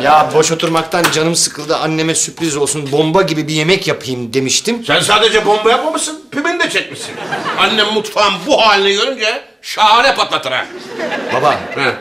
Ya boş oturmaktan canım sıkıldı. Anneme sürpriz olsun bomba gibi bir yemek yapayım demiştim. Sen sadece bomba yapmamışsın, pimini de çekmişsin. Annem mutfağın bu halini görünce şahane patlatır ha. Baba He.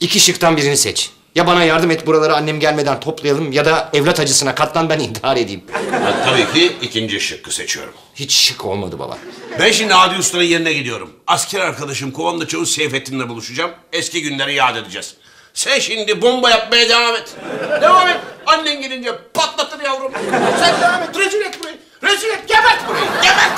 iki şıktan birini seç. Ya bana yardım et buraları annem gelmeden toplayalım ya da evlat acısına katlan ben intihar edeyim. Ben tabii ki ikinci şıkkı seçiyorum. Hiç şık olmadı baba. Ben şimdi Adi Usta'nın yerine gidiyorum. Asker arkadaşım Kovanlı Çavuş Seyfettin'le buluşacağım. Eski günleri yad edeceğiz. Sen şimdi bomba yapmaya devam et. Devam et. Annen gelince patlatır yavrum. Sen devam et. Rezil et burayı. Rezil et. Gebert burayı. Gebert.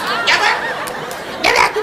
Gebert. Gebert.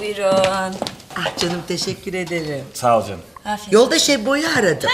Buyurun. Ah canım teşekkür ederim. Sağ ol canım. Afiyet. Yolda Şebo'yu aradım.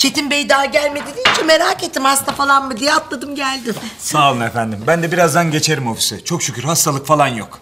Çetin Bey daha gelmedi deyince merak ettim hasta falan mı diye atladım geldim. Sağ olun efendim. Ben de birazdan geçerim ofise. Çok şükür hastalık falan yok.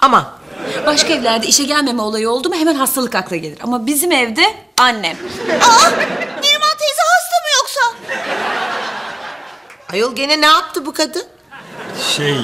Ama Başka evlerde işe gelmeme olayı oldu mu hemen hastalık akla gelir. Ama bizim evde annem. Aa, Neriman teyze hasta mı yoksa? ayol gene ne yaptı bu kadın? Şey,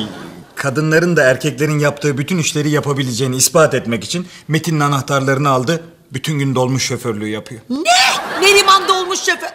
kadınların da erkeklerin yaptığı bütün işleri yapabileceğini ispat etmek için Metin'in anahtarlarını aldı. Bütün gün dolmuş şoförlüğü yapıyor. Ne? Neriman dolmuş şoför.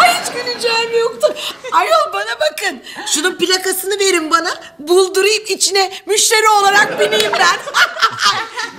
Ay hiç güleceğim yoktu. Ayol bana bakın. Şunun plakasını verin bana. Buldurayım içine müşteri olarak bineyim ben.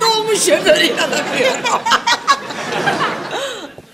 dolmuş şoför inanamıyorum.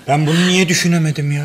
Ben bunu niye düşünemedim ya?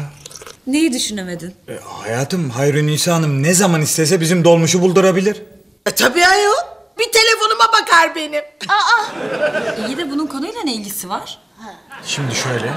Neyi düşünemedin? E, hayatım Hayri Nisa Hanım ne zaman istese bizim dolmuşu buldurabilir. E, tabii ayol. Bir telefonuma bakar benim. Aa, İyi de bunun konuyla ne ilgisi var? Şimdi şöyle,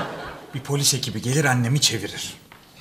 bir polis ekibi gelir annemi çevirir.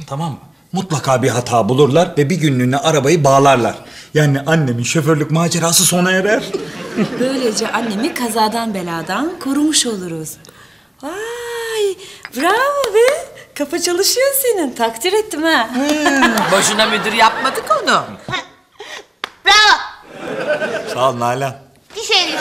Tamam mı? Mutlaka bir hata bulurlar ve bir günlüğüne arabayı bağlarlar. Yani annemin şoförlük macerası sona erer. Böylece annemi kazadan beladan korumuş oluruz. Vay bravo be. Kafa çalışıyor senin. Takdir ettim ha. Boşuna müdür yapmadık onu. bravo. Sağ ol Nalan. Bir şey değil.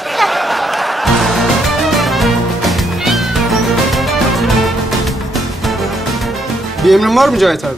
Bir emrin var mı Cahit abi?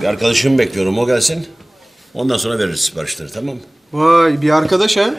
Bir arkadaşımı bekliyorum o gelsin. Ondan sonra veririz siparişleri tamam mı? Vay bir arkadaş ha.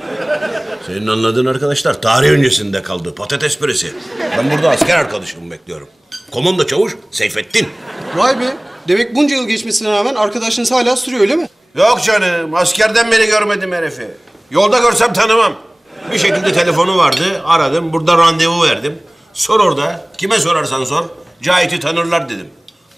Senin anladığın arkadaşlar tarih öncesinde kaldı. Patates püresi. Ben burada asker arkadaşımı bekliyorum. Komando çavuş Seyfettin. Vay be. Demek bunca yıl geçmesine rağmen arkadaşınız hala sürüyor öyle mi? Yok canım askerden beri görmedim herifi. Yolda görsem tanımam. Bir şekilde telefonu vardı. Aradım. Burada randevu verdim. Sor orada. Kime sorarsan sor. Cahit'i tanırlar dedim.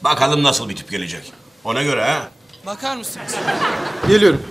Bakalım nasıl bir tip gelecek. Ona göre ha. Bakar mısınız? Geliyorum.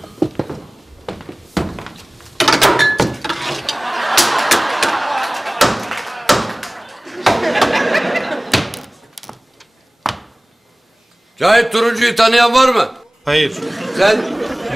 Cahit Turuncu'yu tanıyan var mı? Hayır. Sen?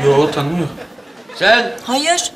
Yo tanımıyor. Sen? Hayır.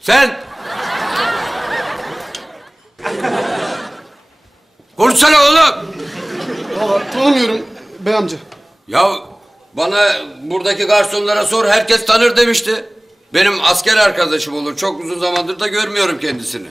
Sen? Konuşsana oğlum. Valla tanımıyorum bey amca. Ya bana buradaki garsonlara sor herkes tanır demişti. Benim asker arkadaşım olur. Çok uzun zamandır da görmüyorum kendisini.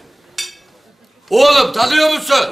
Oğlum tanıyor musun?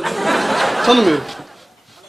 Tanımıyorum.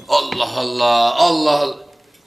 Allah Allah Allah Allah.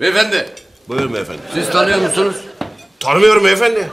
Beyefendi Buyurun beyefendi. siz tanıyor musunuz? Tanımıyorum beyefendi.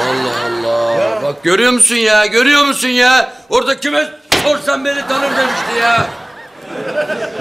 Allah Allah. Bak görüyor musun ya? Görüyor musun ya? Orada kime sorsan beni tanır demişti ya.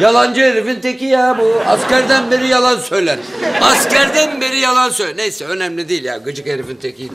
Yalancı herifin teki ya bu. Askerden beri yalan söyler. Askerden beri yalan söyler. Neyse önemli değil ya. Gıcık herifin teki.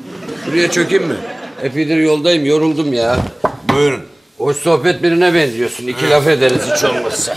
Şuraya çökeyim mi? Epeydir yoldayım. Yoruldum ya. Buyurun. Hoş sohbet birine benziyorsun. İki laf ederiz hiç olmazsa.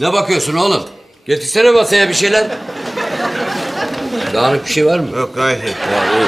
Ne bakıyorsun oğlum? Getirsene masaya bir şeyler. Dağınık bir şey var mı? Yok gayet. Ya, iyi.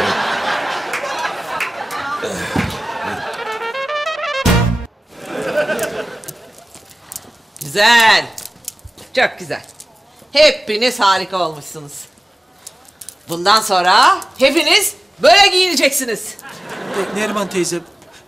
Güzel. Çok güzel. Hepiniz harika olmuşsunuz. Bundan sonra hepiniz böyle giyineceksiniz. E, Neriman teyze,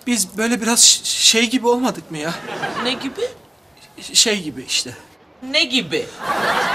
biz böyle biraz şey gibi olmadık mı ya? Ne gibi? Şey gibi işte. Ne gibi?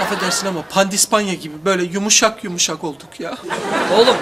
Affedersin ama pandispanya gibi böyle yumuşak yumuşak olduk ya. Oğlum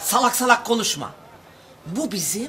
salak salak konuşma. Bu bizim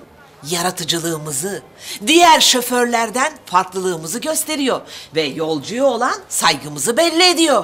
yaratıcılığımızı, diğer şoförlerden farklılığımızı gösteriyor ve yolcuya olan saygımızı belli ediyor.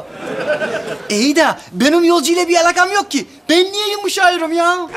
İyi de benim yolcuyla bir alakam yok ki. Ben niye yumuşuyorum ya?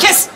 Kes!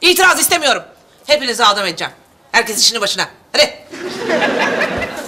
İtiraz istemiyorum. Hepinizi adam edeceğim. Herkes işini başına. Hadi.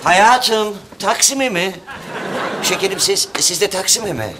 Hayatım, Taksim'e mi? Şekerim siz, siz de Taksim'e mi?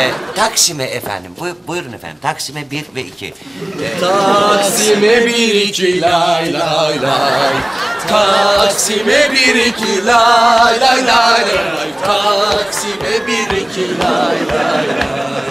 Ee, Taksim'e efendim. Bu- buyurun efendim. Taksim'e bir ve iki. Ee, Taksim'e bir iki lay lay lay Taksim'e bir iki lay lay lay lay Taksim'e bir iki lay lay lay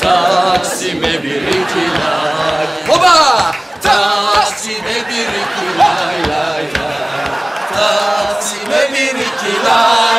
Taksim'e bir iki lay Hoba! Taksim'e bir iki lay lay lay Taksim'e bir iki lay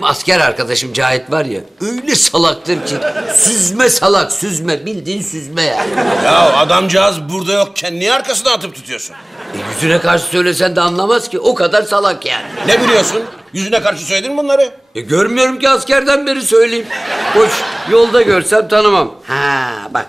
benim asker arkadaşım Cahit var ya öyle salaktır ki süzme salak süzme bildiğin süzme ya. Ya adamcağız burada yokken niye arkasına atıp tutuyorsun? E, yüzüne karşı söylesen de anlamaz ki o kadar salak yani. Ne biliyorsun? Yüzüne karşı söyledin mi bunları? E, görmüyorum ki askerden beri söyleyeyim. Hoş yolda görsem tanımam. Ha bak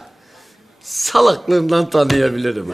salaklığından tanıyabilirim.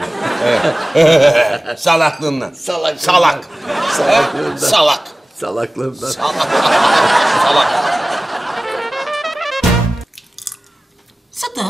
Salaklığından. Salak. Salak. Salaklığından. Salak. Salaklığından. Salak. Sıddık,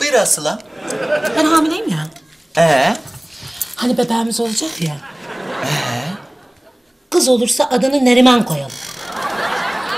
Buyur Aslı. ben hamileyim ya. Ee? Hani bebeğimiz olacak ya. Kız olursa adını Neriman koyalım.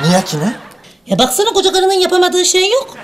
Niye ki ne? Ya baksana koca karının yapamadığı şey yok.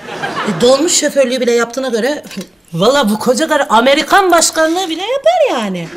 E, dolmuş şoförlüğü bile yaptığına göre... Valla bu koca karı Amerikan başkanlığı bile yapar yani.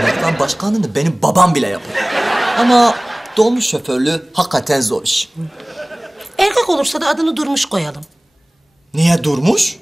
Amerikan başkanlığını benim babam bile yapar. Ama dolmuş şoförlüğü hakikaten zor iş. Erkek olursa da adını Durmuş koyalım. Niye durmuş?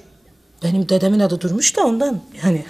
Benim dedemin adı Durmuş da ondan yani.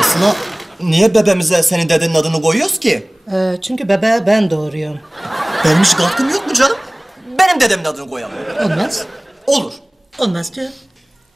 Aslında niye bebeğimize senin dedenin adını koyuyoruz ki? Ee, çünkü bebeği ben doğuruyorum. Benim hiç katkım yok mu canım? Benim dedemin adını koyalım. Olmaz. Olur. Olmaz diyor.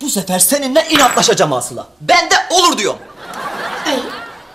Bu sefer seninle inatlaşacağım Aslı. Ben de olur diyorum.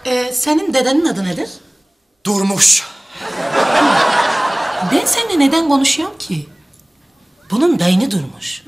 Ee, senin dedenin adı nedir? Durmuş. Ben seninle neden konuşuyorum ki? Bunun beyni durmuş.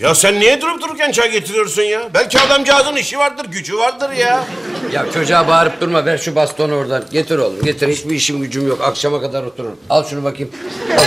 Ya sen niye durup dururken çay getiriyorsun ya? Belki adamcağızın işi vardır, gücü vardır ya. Ya çocuğa bağırıp durma ver şu bastonu oradan. Getir oğlum getir hiçbir işim gücüm yok. Akşama kadar otururum. Al şunu bakayım. Al.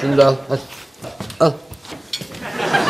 Şunu da al hadi. Al.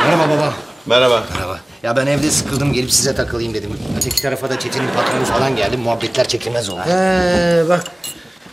Merhaba baba. Merhaba. Merhaba. Ya ben evde sıkıldım gelip size takılayım dedim. Öteki tarafa da Çetin'in patronu falan geldi. Muhabbetler çekilmez oldu. He bak.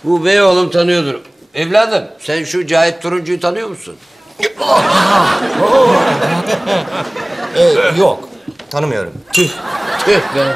Bu bey oğlum tanıyordur. Evladım sen şu Cahit Turuncu'yu tanıyor musun? Ee, yok. Tanımıyorum. Tüh. Tüh be.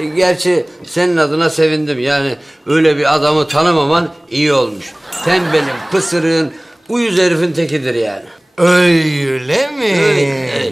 E, Gerçi senin adına sevindim. Yani öyle bir adamı tanımaman iyi olmuş. Tembelim, pısırığın, uyuz herifin tekidir yani. Öyle mi? Öyle.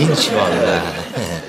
İlginç vallahi.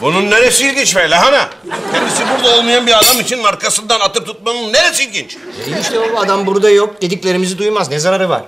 Bunun neresi ilginç be lahana? Kendisi burada olmayan bir adam için arkasından atıp tutmanın neresi ilginç? E işte baba adam burada yok. Dediklerimizi duymaz. Ne zararı var?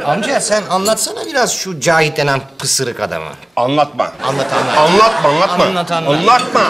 E, amca sen anlatsana biraz şu Cahit denen pısırık adamı. Anlatma. Anlat anlat. Anlatma anlatma. Anlat, anlat. Anlatma.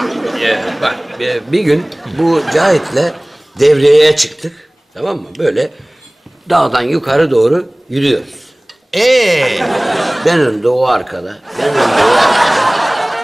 Ya, bak bir- bir gün bu Cahit'le devreye çıktık. Tamam mı? Böyle dağdan yukarı doğru yürüyoruz. Ee, Ben önde o arkada. Ben önde o arkada.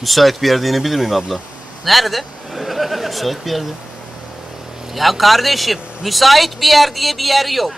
Müsait bir yerde inebilir miyim abla? Nerede? Müsait bir yerde. Ya kardeşim, müsait bir yer diye bir yer yok.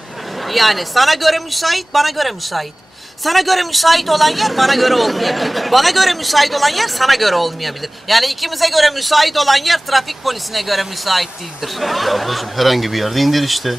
Yani sana göre müsait, bana göre müsait. Sana göre müsait olan yer bana göre olmayabilir. Bana göre müsait olan yer sana göre olmayabilir. Yani ikimize göre müsait olan yer trafik polisine göre müsait değildir. Ya ablacığım herhangi bir yerde indir işte.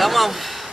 Tamam.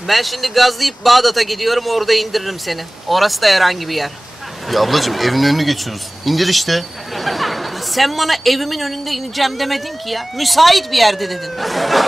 Ben şimdi gazlayıp Bağdat'a gidiyorum orada indiririm seni. Orası da herhangi bir yer. Ya ablacığım evin önünü geçiyoruz. İndir işte. Sen bana evimin önünde ineceğim demedin ki ya. Müsait bir yerde dedin.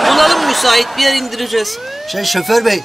Bulalım müsait bir yer indireceğiz. Şey şoför bey.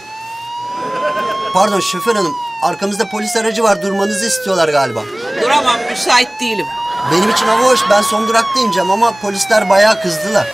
Pardon şoför hanım. Arkamızda polis aracı var. Durmanızı istiyorlar galiba. Duramam müsait değilim. Benim için hava hoş. Ben son durakta ineceğim ama polisler bayağı kızdılar.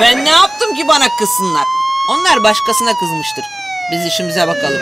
Ben ne yaptım ki bana kızsınlar? Onlar başkasına kızmıştır. Biz işimize bakalım.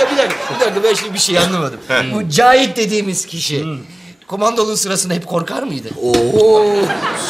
ya bir dakika, bir dakika ben şimdi bir şey anlamadım. Bu Cahit dediğimiz kişi komandolun sırasında hep korkar mıydı? Oo.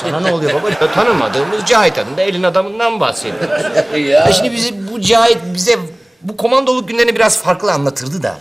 Sana ne oluyor baba? Ya, tanımadığımız Cahit adında elin adamından bahsediyoruz. ya. Şimdi bize bu Cahit bize bu komandoluk günlerini biraz farklı anlatırdı da.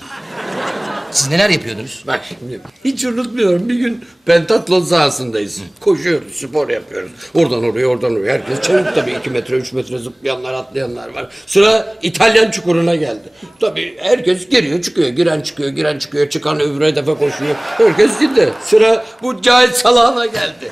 Siz neler yapıyordunuz? Bak şimdi hiç unutmuyorum bir gün pentatlon sahasındayız. Koşuyoruz, spor yapıyoruz. Oradan oraya, oradan oraya. Herkes çabuk tabii iki metre, üç metre zıplayanlar, atlayanlar var. Sıra İtalyan çukuruna geldi. Tabii herkes giriyor, çıkıyor. Giren çıkıyor, giren çıkıyor. Çıkan öbür hedefe koşuyor. Herkes dinde. Sıra bu Cahit Salah'ına geldi.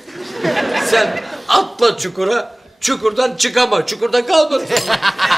Sen atla çukura, çukurdan çıkama. Çukurda kalmasın.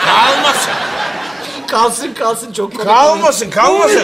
Kalmasın. Kalsın kalsın çok komik. Kalmasın kalmasın.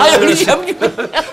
Ay öleceğim gibi.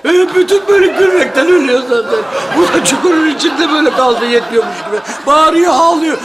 Ee, Bütün böyle gülmekten ölüyor zaten. Bu da çukurun içinde böyle kaldı yetmiyormuş gibi. Bağırıyor, ağlıyor.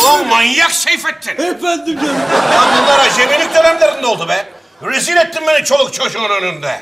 Ulan manyak Seyfettin. Efendim canım. Ya bunlar acemilik dönemlerinde oldu be. Rezil ettin beni çoluk çocuğun önünde.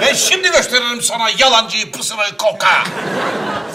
Ben şimdi gösteririm sana yalancıyı, pısırığı, koka.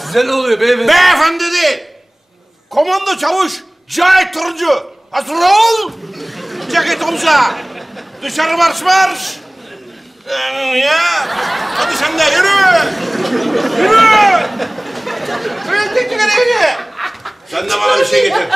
Size ne oluyor beyefendi? Beyefendi değil. Komando çavuş Cahit Turuncu. Hazır ol. Ceket omza. Dışarı marş marş. Ee, ya. Hadi sen de yürü. Yürü. Tek yürü. Sen de bana bir şey getir.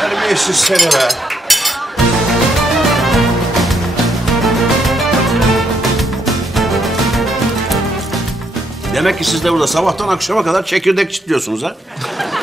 Terbiyesiz seni be. Demek ki siz de burada sabahtan akşama kadar çekirdek çitliyorsunuz ha?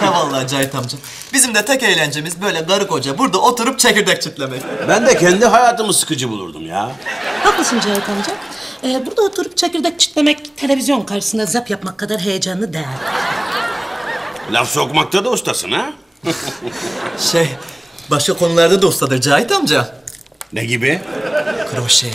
Ha vallahi Cahit amca. Bizim de tek eğlencemiz böyle karı koca burada oturup çekirdek çitlemek. Ben de kendi hayatımı sıkıcı bulurdum ya. Haklısın Cahit amca. Ee, burada oturup çekirdek çitlemek, televizyon karşısında zap yapmak kadar heyecanlı değil. Laf sokmakta da ustasın ha? Şey, başka konularda da ustadır Cahit amca. Ne gibi? Kroşe,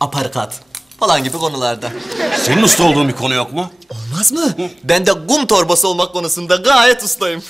aparkat falan gibi konularda. Senin usta olduğun bir konu yok mu? Olmaz mı? Ben de kum torbası olmak konusunda gayet ustayım.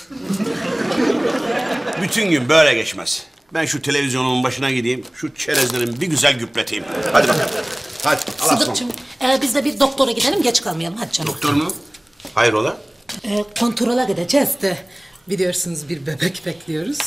Bütün gün böyle geçmez. Ben şu televizyonumun başına gideyim, şu çerezlerimi bir güzel güpleteyim. Hadi bakalım. Hadi, al aslanım. Sıdıkçım, e, biz de bir doktora gidelim, geç kalmayalım. Hadi canım. Doktor mu? Hayrola? E, kontrola gideceğiz de biliyorsunuz bir bebek bekliyoruz.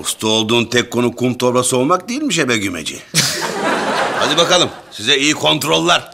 Usta olduğun tek konu kum torbası olmak değilmiş ebe gümeci. Hadi bakalım, size iyi kontroller.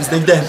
Biz de gidelim.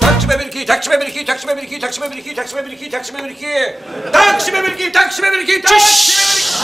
Taksime bir iki, taksime bir iki, taksime bir iki, taksime bir iki, taksime bir iki, taksime bir iki. Taksime bir iki, taksime bir iki, taksime bir iki.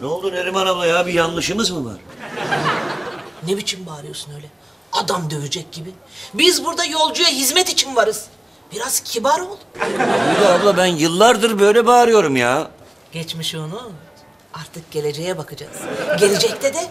Ne oldu Neriman abla ya? Bir yanlışımız mı var? Ne biçim bağırıyorsun öyle? Adam dövecek gibi. Biz burada yolcuya hizmet için varız. Biraz kibar ol. De abla ben yıllardır böyle bağırıyorum ya. Geçmiş onu. Artık geleceğe bakacağız. Gelecekte de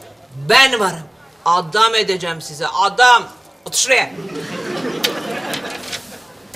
ben varım. Adam edeceğim size, adam. Otur şuraya.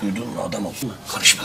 Duydun mu adam olsun. Konuşma.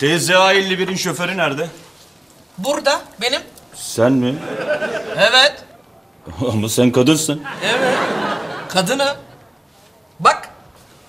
TZA51'in şoförü nerede? Burada benim. Sen mi? Evet. Ama sen kadınsın. Evet. Kadını.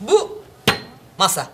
Bu masa.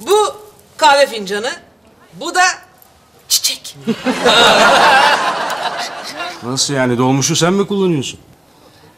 Bu kahve fincanı. Bu da çiçek. Nasıl yani dolmuşu sen mi kullanıyorsun?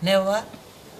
ne var?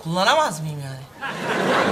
Kullanamaz mıyım yani?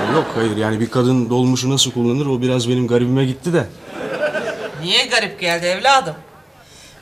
Ya Yok hayır yani bir kadın dolmuşu nasıl kullanır o biraz benim garibime gitti de. Niye garip geldi evladım?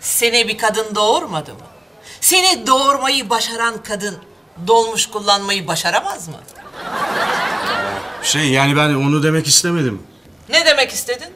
Seni bir kadın doğurmadı mı? Seni doğurmayı başaran kadın dolmuş kullanmayı başaramaz mı? Şey yani ben onu demek istemedim. Ne demek istedin?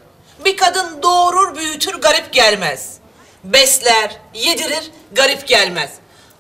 Bir kadın doğurur büyütür garip gelmez. Besler, yedirir garip gelmez.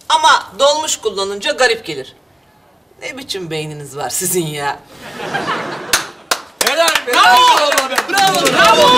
Ama dolmuş kullanınca garip gelir. Ne biçim beyniniz var sizin ya? Helal be. Bravo! Bravo. Bravo.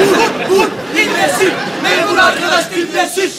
Vur, vur. Dinlesin. Memur arkadaş dinlesin.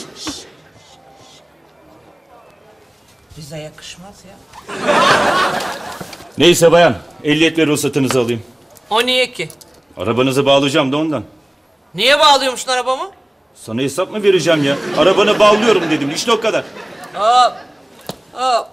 Bize yakışmaz ya. Neyse bayan, ehliyet ve ruhsatınızı alayım. O niye ki? Arabanızı bağlayacağım da ondan. Niye bağlıyormuşsun arabamı? Sana hesap mı vereceğim ya? Arabanı bağlıyorum dedim, işte o kadar. Hop. Hop.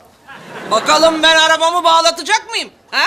Bakalım ben arabamı bağlatacak mıyım? Ha?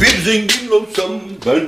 Bir zengin olsam ben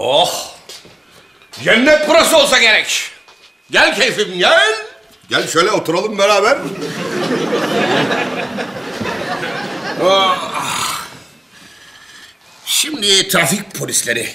Oh! Cennet burası olsa gerek. Gel keyfim gel. Gel şöyle oturalım beraber. Ah. Şimdi trafik polisleri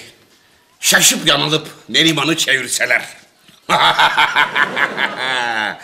şaşıp yanılıp Neriman'ı çevirseler.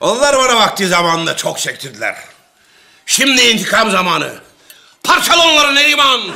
Onlar bana vakti zamanında çok çektirdiler. Şimdi intikam zamanı. Parçala onları Neriman.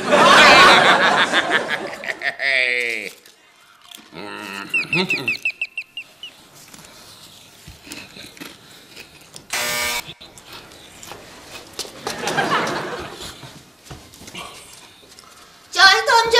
Cahit amca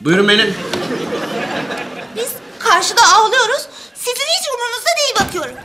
Buyurun benim. biz karşıda ağlıyoruz. Sizin hiç umurunuzda değil bakıyorum.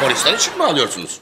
Polisler için mi alıyorsunuz?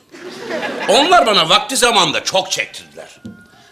Onlar bana vakti zamanında çok çektirdiler.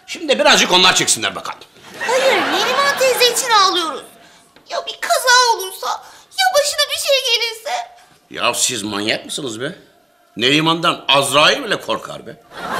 Şimdi birazcık onlar çeksinler bakalım. Hayır Neriman teyze için ağlıyoruz. Ya bir kaza olursa ya başına bir şey gelirse. Ya siz manyak mısınız be? Neriman'dan Azrail bile korkar be.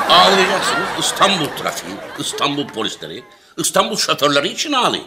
Ağlayacaksınız İstanbul trafiği, İstanbul polisleri, İstanbul şoförleri için ağlayın.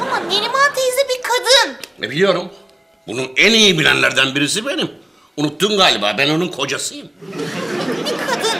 Ama Neriman teyze bir kadın. Ne biliyorum. Bunun en iyi bilenlerden birisi benim. Unuttun galiba ben onun kocasıyım. Bir kadın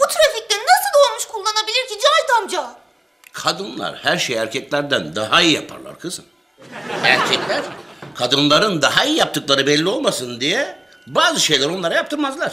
bu trafikte nasıl dolmuş kullanabilir ki Cahit amca? Kadınlar her şeyi erkeklerden daha iyi yaparlar kızım. Erkekler kadınların daha iyi yaptıkları belli olmasın diye bazı şeyler onlara yaptırmazlar.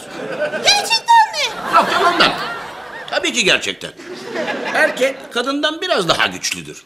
Gerçekten mi? Yalandan. Tabii ki gerçekten. Erkek kadından biraz daha güçlüdür.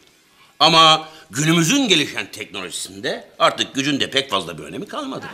Ama günümüzün gelişen teknolojisinde artık gücün de pek fazla bir önemi kalmadı.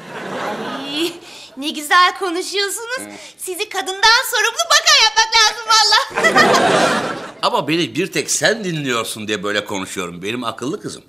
Ay, ne güzel konuşuyorsunuz. Sizi kadından sorumlu bakan yapmak lazım valla. Ama beni bir tek sen dinliyorsun diye böyle konuşuyorum. Benim akıllı kızım.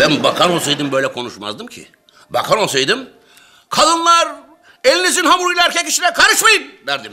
Ben bakan olsaydım böyle konuşmazdım ki. Bakan olsaydım kadınlar elinizin hamuruyla erkek işine karışmayın derdim.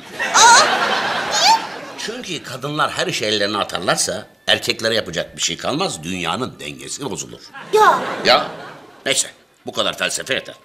Çünkü kadınlar her işi ellerine atarlarsa erkeklere yapacak bir şey kalmaz. Dünyanın dengesi bozulur. ya Ya neyse bu kadar felsefe yeter.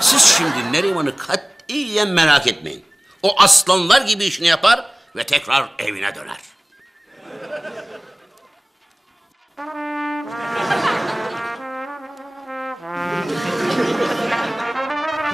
Siz şimdi Neriman'ı katiyen merak etmeyin. O aslanlar gibi işini yapar ve tekrar evine döner.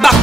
Bak,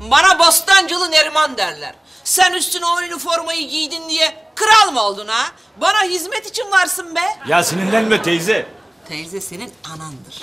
bana Bostancılı Neriman derler. Sen üstüne o üniformayı giydin diye kral mı oldun ha? Bana hizmet için varsın be. Ya sinirlenme teyze. Teyze senin anandır.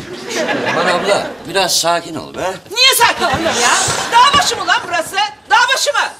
Aman abla biraz sakin ol be. Niye sakin olayım ya? Dağ başı mı lan burası? Dağ başı mı?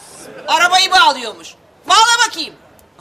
Arabayı bağlıyormuş. Bağla bakayım.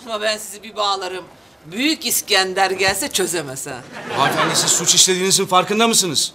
Ama ben sizi bir bağlarım. Büyük İskender gelse çözemez ha. Hanımefendi siz suç işlediğinizin farkında mısınız?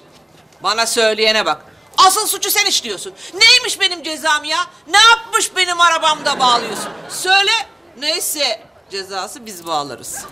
Bana söyleyene bak. Asıl suçu sen işliyorsun. Neymiş benim cezam ya? Ne yapmış benim arabamda bağlıyorsun? Söyle. Neyse cezası biz bağlarız.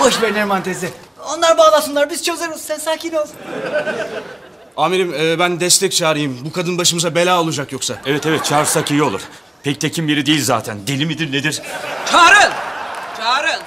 Boş ver Neriman teyze. Onlar bağlasınlar biz çözeriz. Sen sakin ol. Amirim e, ben destek çağırayım. Bu kadın başımıza bela olacak yoksa. Evet evet çağırsak iyi olur. Pek tekin biri değil zaten. Deli midir nedir? Çağırın. Çağırın.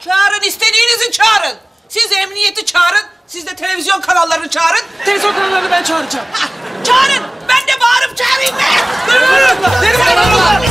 Çağırın istediğinizi çağırın. Siz emniyeti çağırın. Siz de televizyon kanallarını çağırın. Televizyon kanallarını ben çağıracağım. Ha, çağırın. Ben de bağırıp çağırayım be. Beni bağırın. Beni bağırın.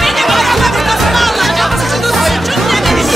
Beni bağırın. Nasıl ağlayacaksınız? Suçun ne benim?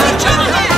Suçun ne?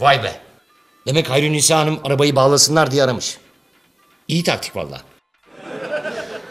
Vay be. Demek Hayri Nisa Hanım arabayı bağlasınlar diye aramış. İyi taktik vallahi.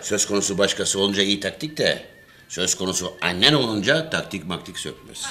Söz konusu başkası olunca iyi taktik de... ...söz konusu annen olunca taktik maktik sökmez.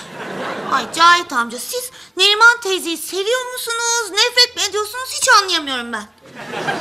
Ay Cahit amca siz Neriman teyzeyi seviyor musunuz? Nefret mi ediyorsunuz? Hiç anlayamıyorum ben.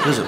Kızım,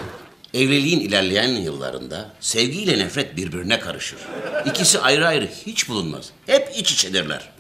evliliğin ilerleyen yıllarında sevgiyle nefret birbirine karışır. İkisi ayrı ayrı hiç bulunmaz. Hep iç içedirler.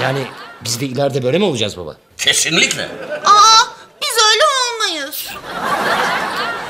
Yani biz de ileride böyle mi olacağız baba? Kesinlikle. Aa biz öyle olmayız.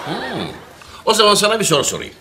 Hmm. O zaman sana bir soru sorayım.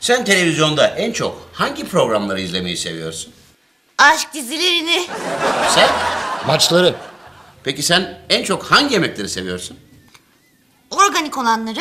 Sen televizyonda en çok hangi programları izlemeyi seviyorsun? Aşk dizilerini. Sen? Maçları. Peki sen en çok hangi yemekleri seviyorsun? Organik olanları.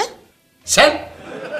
Sen?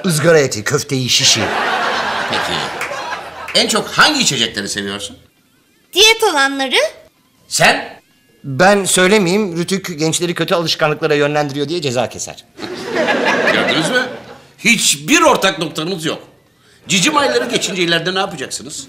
Izgara eti, köfteyi, şişi. Peki. En çok hangi içecekleri seviyorsun? Diyet olanları. Sen? Ben söylemeyeyim, Rütük gençleri kötü alışkanlıklara yönlendiriyor diye ceza keser. Gördünüz mü? Hiçbir ortak noktanız yok. Cicim ayları geçince ileride ne yapacaksınız?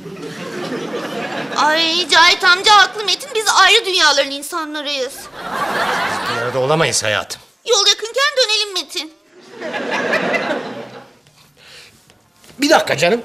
Ay Cahit amca haklı Metin. Biz ayrı dünyaların insanlarıyız. Bir arada olamayız hayatım. Yol yakınken dönelim Metin. Bir dakika canım.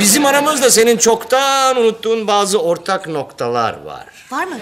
Bizim aramızda senin çoktan unuttuğun bazı ortak noktalar var. Var mı?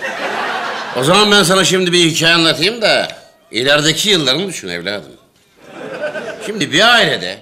O zaman ben sana şimdi bir hikaye anlatayım da ilerideki yıllarını düşün evladım. Şimdi bir ailede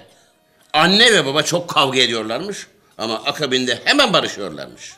anne ve baba çok kavga ediyorlarmış ama akabinde hemen barışıyorlarmış.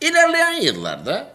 İlerleyen yıllarda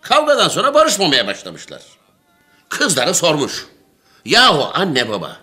kavgadan sonra barışmamaya başlamışlar. Kızları sormuş. Yahu anne baba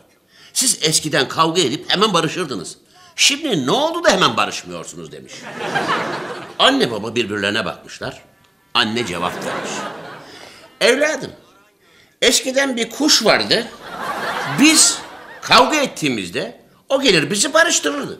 siz eskiden kavga edip hemen barışırdınız. Şimdi ne oldu da hemen barışmıyorsunuz demiş. Anne baba birbirlerine bakmışlar. Anne cevap vermiş. Evladım, eskiden bir kuş vardı. Biz kavga ettiğimizde o gelir bizi barıştırırdı.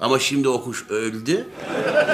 Ama şimdi o kuş öldü,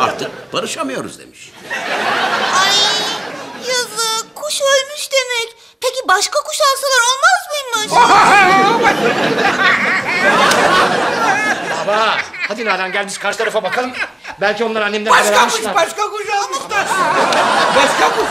artık barışamıyoruz demiş. Ay yazık. Kuş ölmüş demek. Peki başka kuş alsalar olmaz mıymış? Baba, hadi Nalan gel biz karşı tarafa bakalım. Belki onlar annemden haber Başka kuş, almışlar. başka kuş almışlar. başka kuş.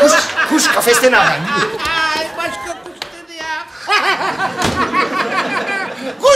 Kuş, kuş kafeste Nalan. Ay başka kuş dedi ya.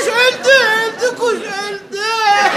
Kuş öldü, öldü, kuş öldü. Ya.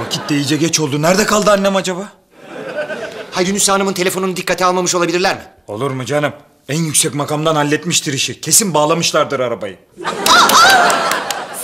Vakit de iyice geç oldu. Nerede kaldı annem acaba? Hayri Nisa Hanım'ın telefonunu dikkate almamış olabilirler mi? Olur mu canım? En yüksek makamdan halletmiştir işi. Kesin bağlamışlardır arabayı.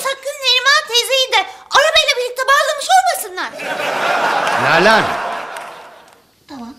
Sakın Neriman teyzeyi de arabayla birlikte bağlamış olmasınlar. Nalan. Tamam.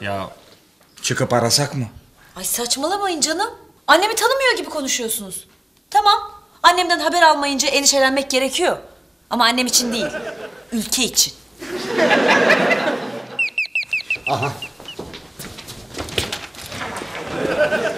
Ya çıkıp arasak mı? Ay saçmalamayın canım. Annemi tanımıyor gibi konuşuyorsunuz. Tamam. Annemden haber almayınca endişelenmek gerekiyor. Ama annem için değil. Ülke için. Aha.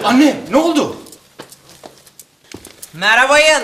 Anne ne oldu? Merhabayın.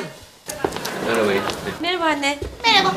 Merhaba anne. Merhaba.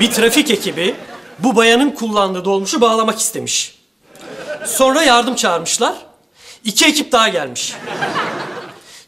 Bir trafik ekibi bu bayanın kullandığı dolmuşu bağlamak istemiş. Sonra yardım çağırmışlar. İki ekip daha gelmiş.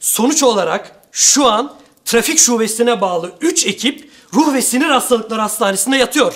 Sonuç olarak şu an trafik şubesine bağlı üç ekip ruh ve sinir hastalıkları hastanesinde yatıyor.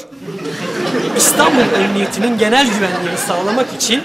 İstanbul Emniyeti'nin genel güvenliğini sağlamak için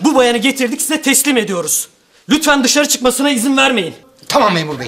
bu bayanı getirdik size teslim ediyoruz. Lütfen dışarı çıkmasına izin vermeyin. Tamam memur bey.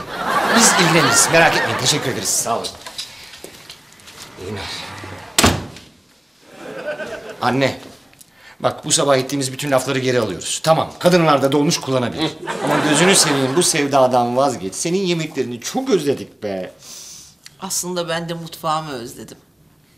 Biz ilgileniriz. Merak etmeyin. Teşekkür ederiz. Sağ olun. İyi günler. Anne. Bak bu sabah ettiğimiz bütün lafları geri alıyoruz. Tamam kadınlar da dolmuş kullanabilir. Ama gözünü seveyim bu sevdadan vazgeç. Senin yemeklerini çok özledik be. Aslında ben de mutfağımı özledim.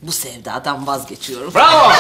Bu sevdadan vazgeçiyorum. Bravo!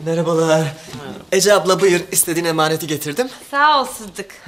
Merhabalar. Ece abla buyur istediğin emaneti getirdim. Sağ ol Sıddık.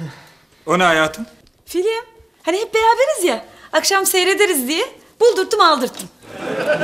O ne hayatım? Film. Hani hep beraberiz ya. Akşam seyrederiz diye buldurttum aldırttım.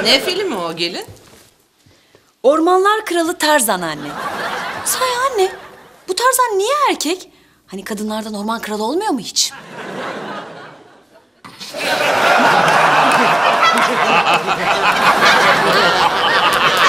Ne filmi o gelin? Ormanlar Kralı Tarzan anne. Sahi anne. Bu Tarzan niye erkek? Hani kadınlardan orman kralı olmuyor mu hiç?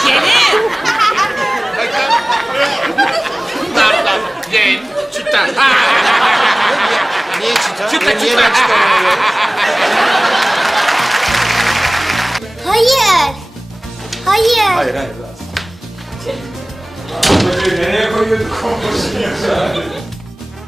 Gelin. Tarzan, Jane, Çita. Niye çıta? Çıta, Niye çıta. ben çıkamıyorum? Hayır. Hayır. Hayır hayır. Nereye koyuyorduk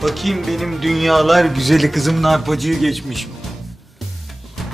Bakayım benim dünyalar güzeli kızım narpacıyı geçmiş mi?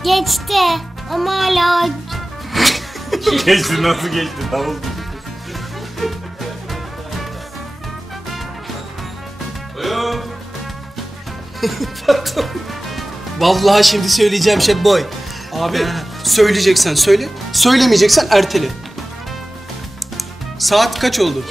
Geçti. Ama hala geçti nasıl geçti davul gibi. Vallahi şimdi söyleyeceğim şey boy. Abi söyleyeceksen söyle, söylemeyeceksen ertele. Saat kaç oldu?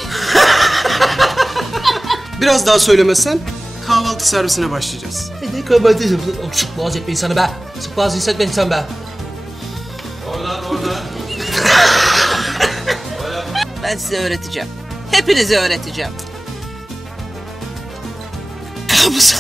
Biraz daha söylemezsen kahvaltı servisine başlayacağız. Ne kabahati Sık boğaz etme insanı be. Sık boğaz hissetme insan be. Ben size öğreteceğim. Hepinize öğreteceğim. Kabus.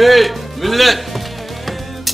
Hey millet!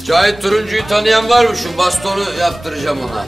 Cahit Turuncu'yu tanıyan var mı? Şu bastonu yaptıracağım ona.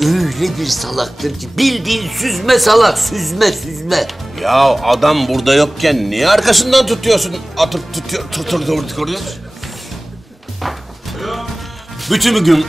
Öyle bir salaktır ki bildiğin süzme salak, süzme süzme. Ya adam burada yokken niye arkasından tutuyorsun? Atıp tutuyor, tutur tutur tutuyor. Bütün gün...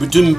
Bütün...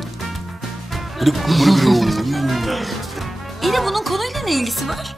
İyi de bunun konuyla ne ilgisi var?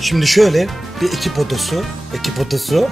Şimdi şöyle bir ekip odası, ekip odası.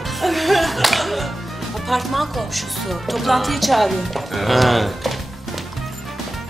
Apartman komşusu. Toplantıya çağırıyor.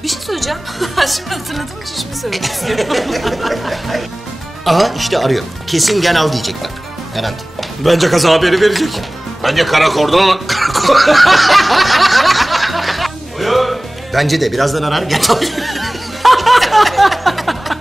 Bir şey söyleyeceğim. Şimdi hatırladığım için şimdi söylemek istiyorum. Aha işte arıyor. Kesin Genal diyecek bak. Garanti. Bence kaza haberi verecek. Bence karakordan... Bence de birazdan arar gel.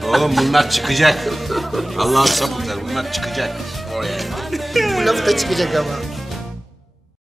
Oğlum bunlar çıkacak. Allah'ın sapıklar bunlar çıkacak. Oraya. Bu laf da çıkacak ama.